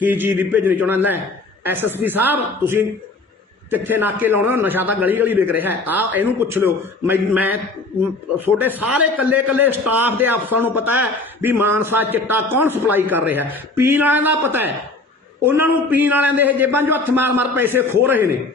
ਕੀ ਚੀਜ਼ ਦੀ ਭੇਜਣੀ ਚਾਹੁੰਦਾ? ਲੈ ਐਸਐਸਪੀ ਸਾਹਿਬ, ਤੁਸੀਂ ਕਿੱਥੇ ਨਾਕੇ ਲਾਉਣੇ ਹੋ ਨਸ਼ਾ ਤਾਂ ਗਲੀ ਗਲੀ ਵਿਕ ਰਿਹਾ ਹੈ। ਆ ਇਹਨੂੰ ਪੁੱਛ ਲਿਓ। ਮੈਂ ਮੈਂ ਤੁਹਾਡੇ ਸਾਰੇ ਕੱਲੇ ਕੱਲੇ ਸਟਾਫ ਦੇ ਅਫਸਰਾਂ ਨੂੰ ਪਤਾ ਹੈ ਵੀ ਮਾਨਸਾ ਚਿੱਟਾ ਕੌਣ ਸਪਲਾਈ ਕਰ ਰਿਹਾ ਪੀਣ ਵਾਲਿਆਂ ਦਾ ਪਤਾ ਹੈ। ਉਹਨਾਂ ਨੂੰ ਪੀਣ ਵਾਲਿਆਂ ਦੇ ਜੇਬਾਂ 'ਚੋਂ ਹੱਥ ਮਾਰ ਮਾਰ ਪੈਸੇ ਖੋ ਰਹੇ ਨੇ।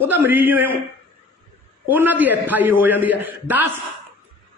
ਉਹ ਤਾਂ ਮਰੀਜ਼ ਨੇ ਉਹਨਾਂ ਦੀ ਐਫ ਆਈ ਹੋ ਜਾਂਦੀ ਹੈ। 10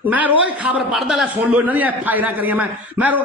ਮੈਂ ਰੋਜ਼ ਖਬਰ ਪੜ੍ਹਦਾ ਲੈ, ਸੁਣ ਲਓ, ਇਹਨਾਂ ਦੀ ਐਫ ਆਈ ਨਾ ਕਰੀਆਂ ਮੈਂ। ਮੈਂ ਰੋ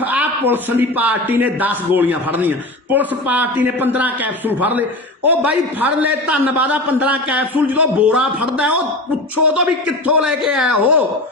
ਆ ਪੁਲਿਸ ਦੀ ਪਾਰਟੀ ਨੇ 10 ਗੋਲੀਆਂ ਫੜਨੀਆਂ ਪੁਲਿਸ ਪਾਰਟੀ ਨੇ 15 ਕੈਪਸੂਲ ਫੜ ਲਏ। ਉਹ ਬਾਈ ਫੜ ਲਏ, ਧੰਨਵਾਦ ਆ 15 ਕੈਪਸੂਲ। ਜਦੋਂ ਬੋਰਾ ਫੜਦਾ ਉਹ ਪੁੱਛੋ ਤਾਂ ਵੀ ਕਿੱਥੋਂ ਲੈ ਕੇ ਆਇਆ ਉਹ?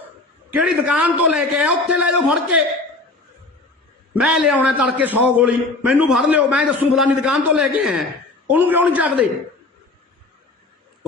ਕਿਹੜੀ ਦੁਕਾਨ ਤੋਂ ਲੈ ਕੇ ਆਇਆ? ਉੱਥੇ ਲੈ ਜਾਓ ਫੜ ਕੇ। ਮੈਂ ਲਿਆਉਣਾ ਤੜਕੇ 100 ਗੋਲੀ। ਮੈਨੂੰ ਫੜ ਲਿਓ, ਮੈਂ ਦੱਸੂ ਫਲਾਨੀ ਦੁਕਾਨ ਤੋਂ ਲੈ ਕੇ ਆਇਆ। ਉਹਨੂੰ ਕਿਉਂ ਨਹੀਂ ਚੱਕਦੇ?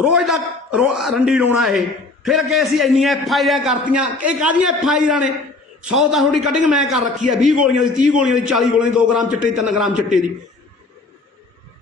ਰੋਜ਼ ਦਾ ਰੋ- ਰੰਡੀ ਰੋਣਾ ਇਹ। ਫਿਰ ਕਿ ਅਸੀਂ ਇੰਨੀਆਂ ਐਫ ਆਈ ਆਰ ਕਰਤੀਆਂ। ਇਹ ਕਾਹਦੀਆਂ ਐਫ ਆਈ ਆਰ ਨੇ? 100 ਤਾਂ ਤੁਹਾਡੀ ਕਟਿੰਗ ਮੈਂ ਕਰ ਰੱਖੀ ਹੈ 20 ਗੋਲੀਆਂ ਦੀ 30 ਗੋਲੀਆਂ ਦੀ 40 ਗੋਲੀਆਂ ਦੀ 2 ਗ੍ਰਾਮ ਚਿੱਟੇ 3 ਗ੍ਰਾਮ ਚਿੱਟੇ ਦੀ।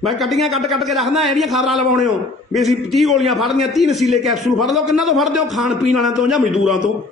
ਮੈਂ ਕਟਿੰਗਾਂ ਕੱਟ ਕੱਟ ਕੇ ਰੱਖਦਾ ਜਿਹੜੀਆਂ ਖਬਰਾਂ ਲਵਾਉਣੇ ਹੋ। ਵੀ ਅਸੀਂ 30 ਗੋਲੀਆਂ ਫੜਨੀਆਂ 30 ਨਸੀਲੇ ਕੈਪਸੂਲ ਫੜ ਲਓ, ਕਿੰਨਾ ਤੋਂ ਫੜਦੇ ਹੋ? ਖਾਣ ਪੀਣ ਵਾਲਿਆਂ ਤੋਂ ਜਾਂ ਮਜ਼ਦੂਰਾਂ ਤੋਂ?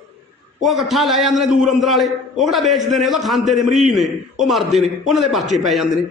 ਉਹ ਇਕੱਠਾ ਲੈ ਜਾਂਦੇ ਨੇ ਦੂਰ ਅੰਦਰ ਵਾਲੇ। ਉਹ ਕਿਹੜਾ ਵੇਚਦੇ ਨੇ? ਉਹ ਤਾਂ ਖਾਂਦੇ ਨੇ, ਮਰੀਜ਼ ਨੇ। ਉਹ ਮਰਦੇ ਨੇ। ਉਹਨਾਂ ਦੇ ਪਰਚੇ ਪੈ ਜਾਂਦੇ ਨੇ।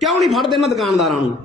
ਕਿਉਂ ਨਹੀਂ ਫੜਦੇ ਇਹਨਾਂ ਦੁਕਾਨਦਾਰਾਂ ਨੂੰ?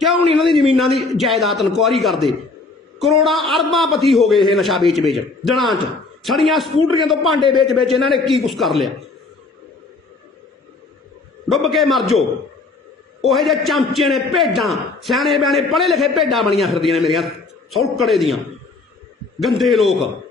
ਕਿਉਂ ਨਹੀਂ ਇਹਨਾਂ ਦੀ ਜ਼ਮੀਨਾਂ ਦੀ ਜਾਇਦਾਦ ਇਨਕੁਆਰੀ ਕਰਦੇ? ਕਰੋੜਾਂ ਅਰਬਾਂ ਪਤੀ ਹੋ ਗਏ ਇਹ ਨਸ਼ਾ ਵੇਚ ਵੇਚ ਦਿਨਾਂ 'ਚ। ਛੜੀਆਂ ਸਕੂਟਰੀਆਂ ਤੋਂ ਭਾਂਡੇ ਵੇਚ ਵੇਚ ਇਹਨਾਂ ਨੇ ਕੀ ਕੁਛ ਕਰ ਲਿਆ? ਡੁੱਬ ਕੇ ਮਰ ਜੋ ਉਹੇ ਜੇ ਚਮਚੇ ਨੇ, ਭੇਡਾਂ, ਸਿਆਣੇ ਬਿਆਣੇ, ਪੜ੍ਹੇ ਲਿਖੇ ਭੇਡਾਂ ਬਣੀਆਂ ਫਿਰਦੀਆਂ ਨੇ ਮੇਰੀਆਂ, ਸੌਕੜੇ ਦੀਆਂ, ਗੰਦੇ ਲੋਕ।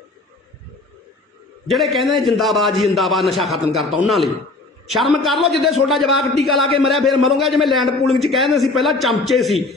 ਜਿਹੜੇ ਕਹਿੰਦੇ ਨੇ ਜਿੰਦਾਬਾਦ ਜਿੰਦਾਬਾਦ, ਨਸ਼ਾ ਖਤਮ ਕਰਤਾ ਉਹਨਾਂ ਲਈ। ਸ਼ਰਮ ਕਰ ਲਓ, ਜਿੱਦੇ ਛੋਟਾ ਜਵਾਕ ਟੀਕਾ ਲਾ ਕੇ ਮਰਿਆ, ਫਿਰ ਮਰੋਗੇ, ਜਿਵੇਂ ਲੈਂਡ ਪੂਲਿੰਗ 'ਚ ਕਹਿੰਦੇ ਸੀ, ਪਹਿਲਾਂ ਚਮਚੇ ਸੀ।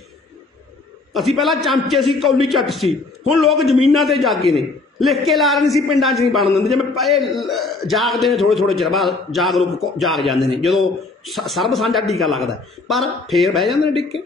ਅਸੀਂ ਪਹਿਲਾਂ ਚਮਚੇ ਸੀ, ਕੌਲੀ ਚੱਟ ਸੀ। ਹੁਣ ਲੋਕ ਜ਼ਮੀਨਾਂ ਤੇ ਜਾਗੇ ਨੇ। ਲਿਖ ਕੇ ਲਾ ਰਹੇ ਸੀ, ਪਿੰਡਾਂ 'ਚ ਨਹੀਂ ਬਣ ਦਿੰਦੇ। ਜਿਵੇਂ ਇਹ ਜਾਗਦੇ ਨੇ ਥੋੜੇ ਥੋੜੇ ਚਿਰ ਬਾਅਦ ਜਾਗਰੂਕ ਜਾਗ ਜਾਂਦੇ ਨੇ, ਜਦੋਂ ਸ- ਸਰਬ ਸਾਂਝਾ ਟੀਕਾ ਲੱਗਦਾ ਪਰ ਫੇਰ ਬਹਿ ਜਾਂਦੇ ਨੇ ਟਿੱਕੇ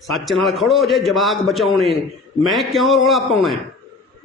ਸੱਚ ਨਾਲ ਖੜੋ, ਜੇ ਜਵਾਕ ਬਚਾਉਣੇ ਨੇ। ਮੈਂ ਕਿਉਂ ਰੌਲਾ ਪਾਉਣਾ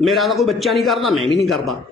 ਮੇਰਾ ਤਾਂ ਕੋਈ ਬੱਚਾ ਨਹੀਂ ਕਰਦਾ, ਮੈਂ ਵੀ ਨਹੀਂ ਕਰਦਾ।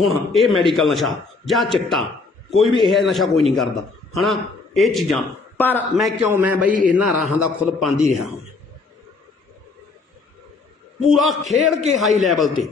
ਹੁਣ ਇਹ ਮੈਡੀਕਲ ਨਸ਼ਾ ਜਾਂ ਚਿੱਟਾ, ਕੋਈ ਵੀ ਇਹ ਨਸ਼ਾ ਕੋਈ ਨਹੀਂ ਕਰਦਾ। ਹਨਾ? ਇਹ ਚੀਜ਼ਾਂ। ਪਰ ਮੈਂ ਕਿਉਂ, ਮੈਂ ਬਈ ਇਹਨਾਂ ਰਾਹਾਂ ਦਾ ਖੁਦ ਪਾਉਂਦੀ ਰਿਹਾ ਹਾਂ। ਪੂਰਾ ਖੇਡ ਕੇ ਹਾਈ ਲੈਵਲ ਤੇ।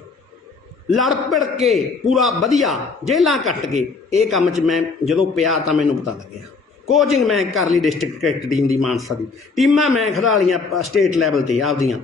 ਲੜ ਭਿੜ ਕੇ ਪੂਰਾ ਵਧੀਆ ਜੇਲਾਂ ਕੱਟ ਕੇ। ਇਹ ਕੰਮ 'ਚ ਮੈਂ ਜਦੋਂ ਪਿਆ ਤਾਂ ਮੈਨੂੰ ਪਤਾ ਲੱਗਿਆ। ਕੋਚਿੰਗ ਮੈਂ ਕਰ ਲਈ ਡਿਸਟ੍ਰਿਕਟ ਕ੍ਰਿਕਟ ਟੀਮ ਦੀ ਮਾਨਸਾ ਦੀ। ਟੀਮਾਂ ਮੈਂ ਖਿਡਾ ਲਈਆਂ ਸਟੇਟ ਲੈਵਲ ਤੇ ਆਪਦੀਆਂ।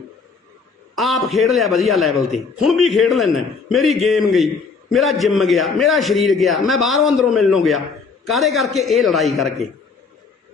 ਆਪ ਖੇਡ ਲਿਆ ਵਧੀਆ ਲੈਵਲ ਤੇ। ਹੁਣ ਵੀ ਖੇਡ ਲੈਣਾ ਮੇਰੀ ਗੇਮ ਗਈ, ਮੇਰਾ ਜਿੰਮ ਗਿਆ, ਮੇਰਾ ਸਰੀਰ ਗਿਆ, ਮੈਂ ਬਾਹਰੋਂ ਅੰਦਰੋਂ ਮਿਲਣੋਂ ਗਿਆ। ਕਾਰੇ ਕਰਕੇ? ਇਹ ਲੜਾਈ ਕਰਕੇ।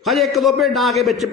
ਹਜੇ ਇੱਕ ਦੋ ਭੇਡਾਂ ਆ ਕੇ ਵਿੱਚ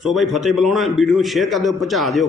ਸੋ ਬਾਈ ਫਤਿਹ ਬੁਲਾਉਣਾ ਵੀਡੀਓ ਨੂੰ ਸ਼ੇਅਰ ਕਰ ਦਿਓ ਪਹੁੰਚਾ ਦਿਓ।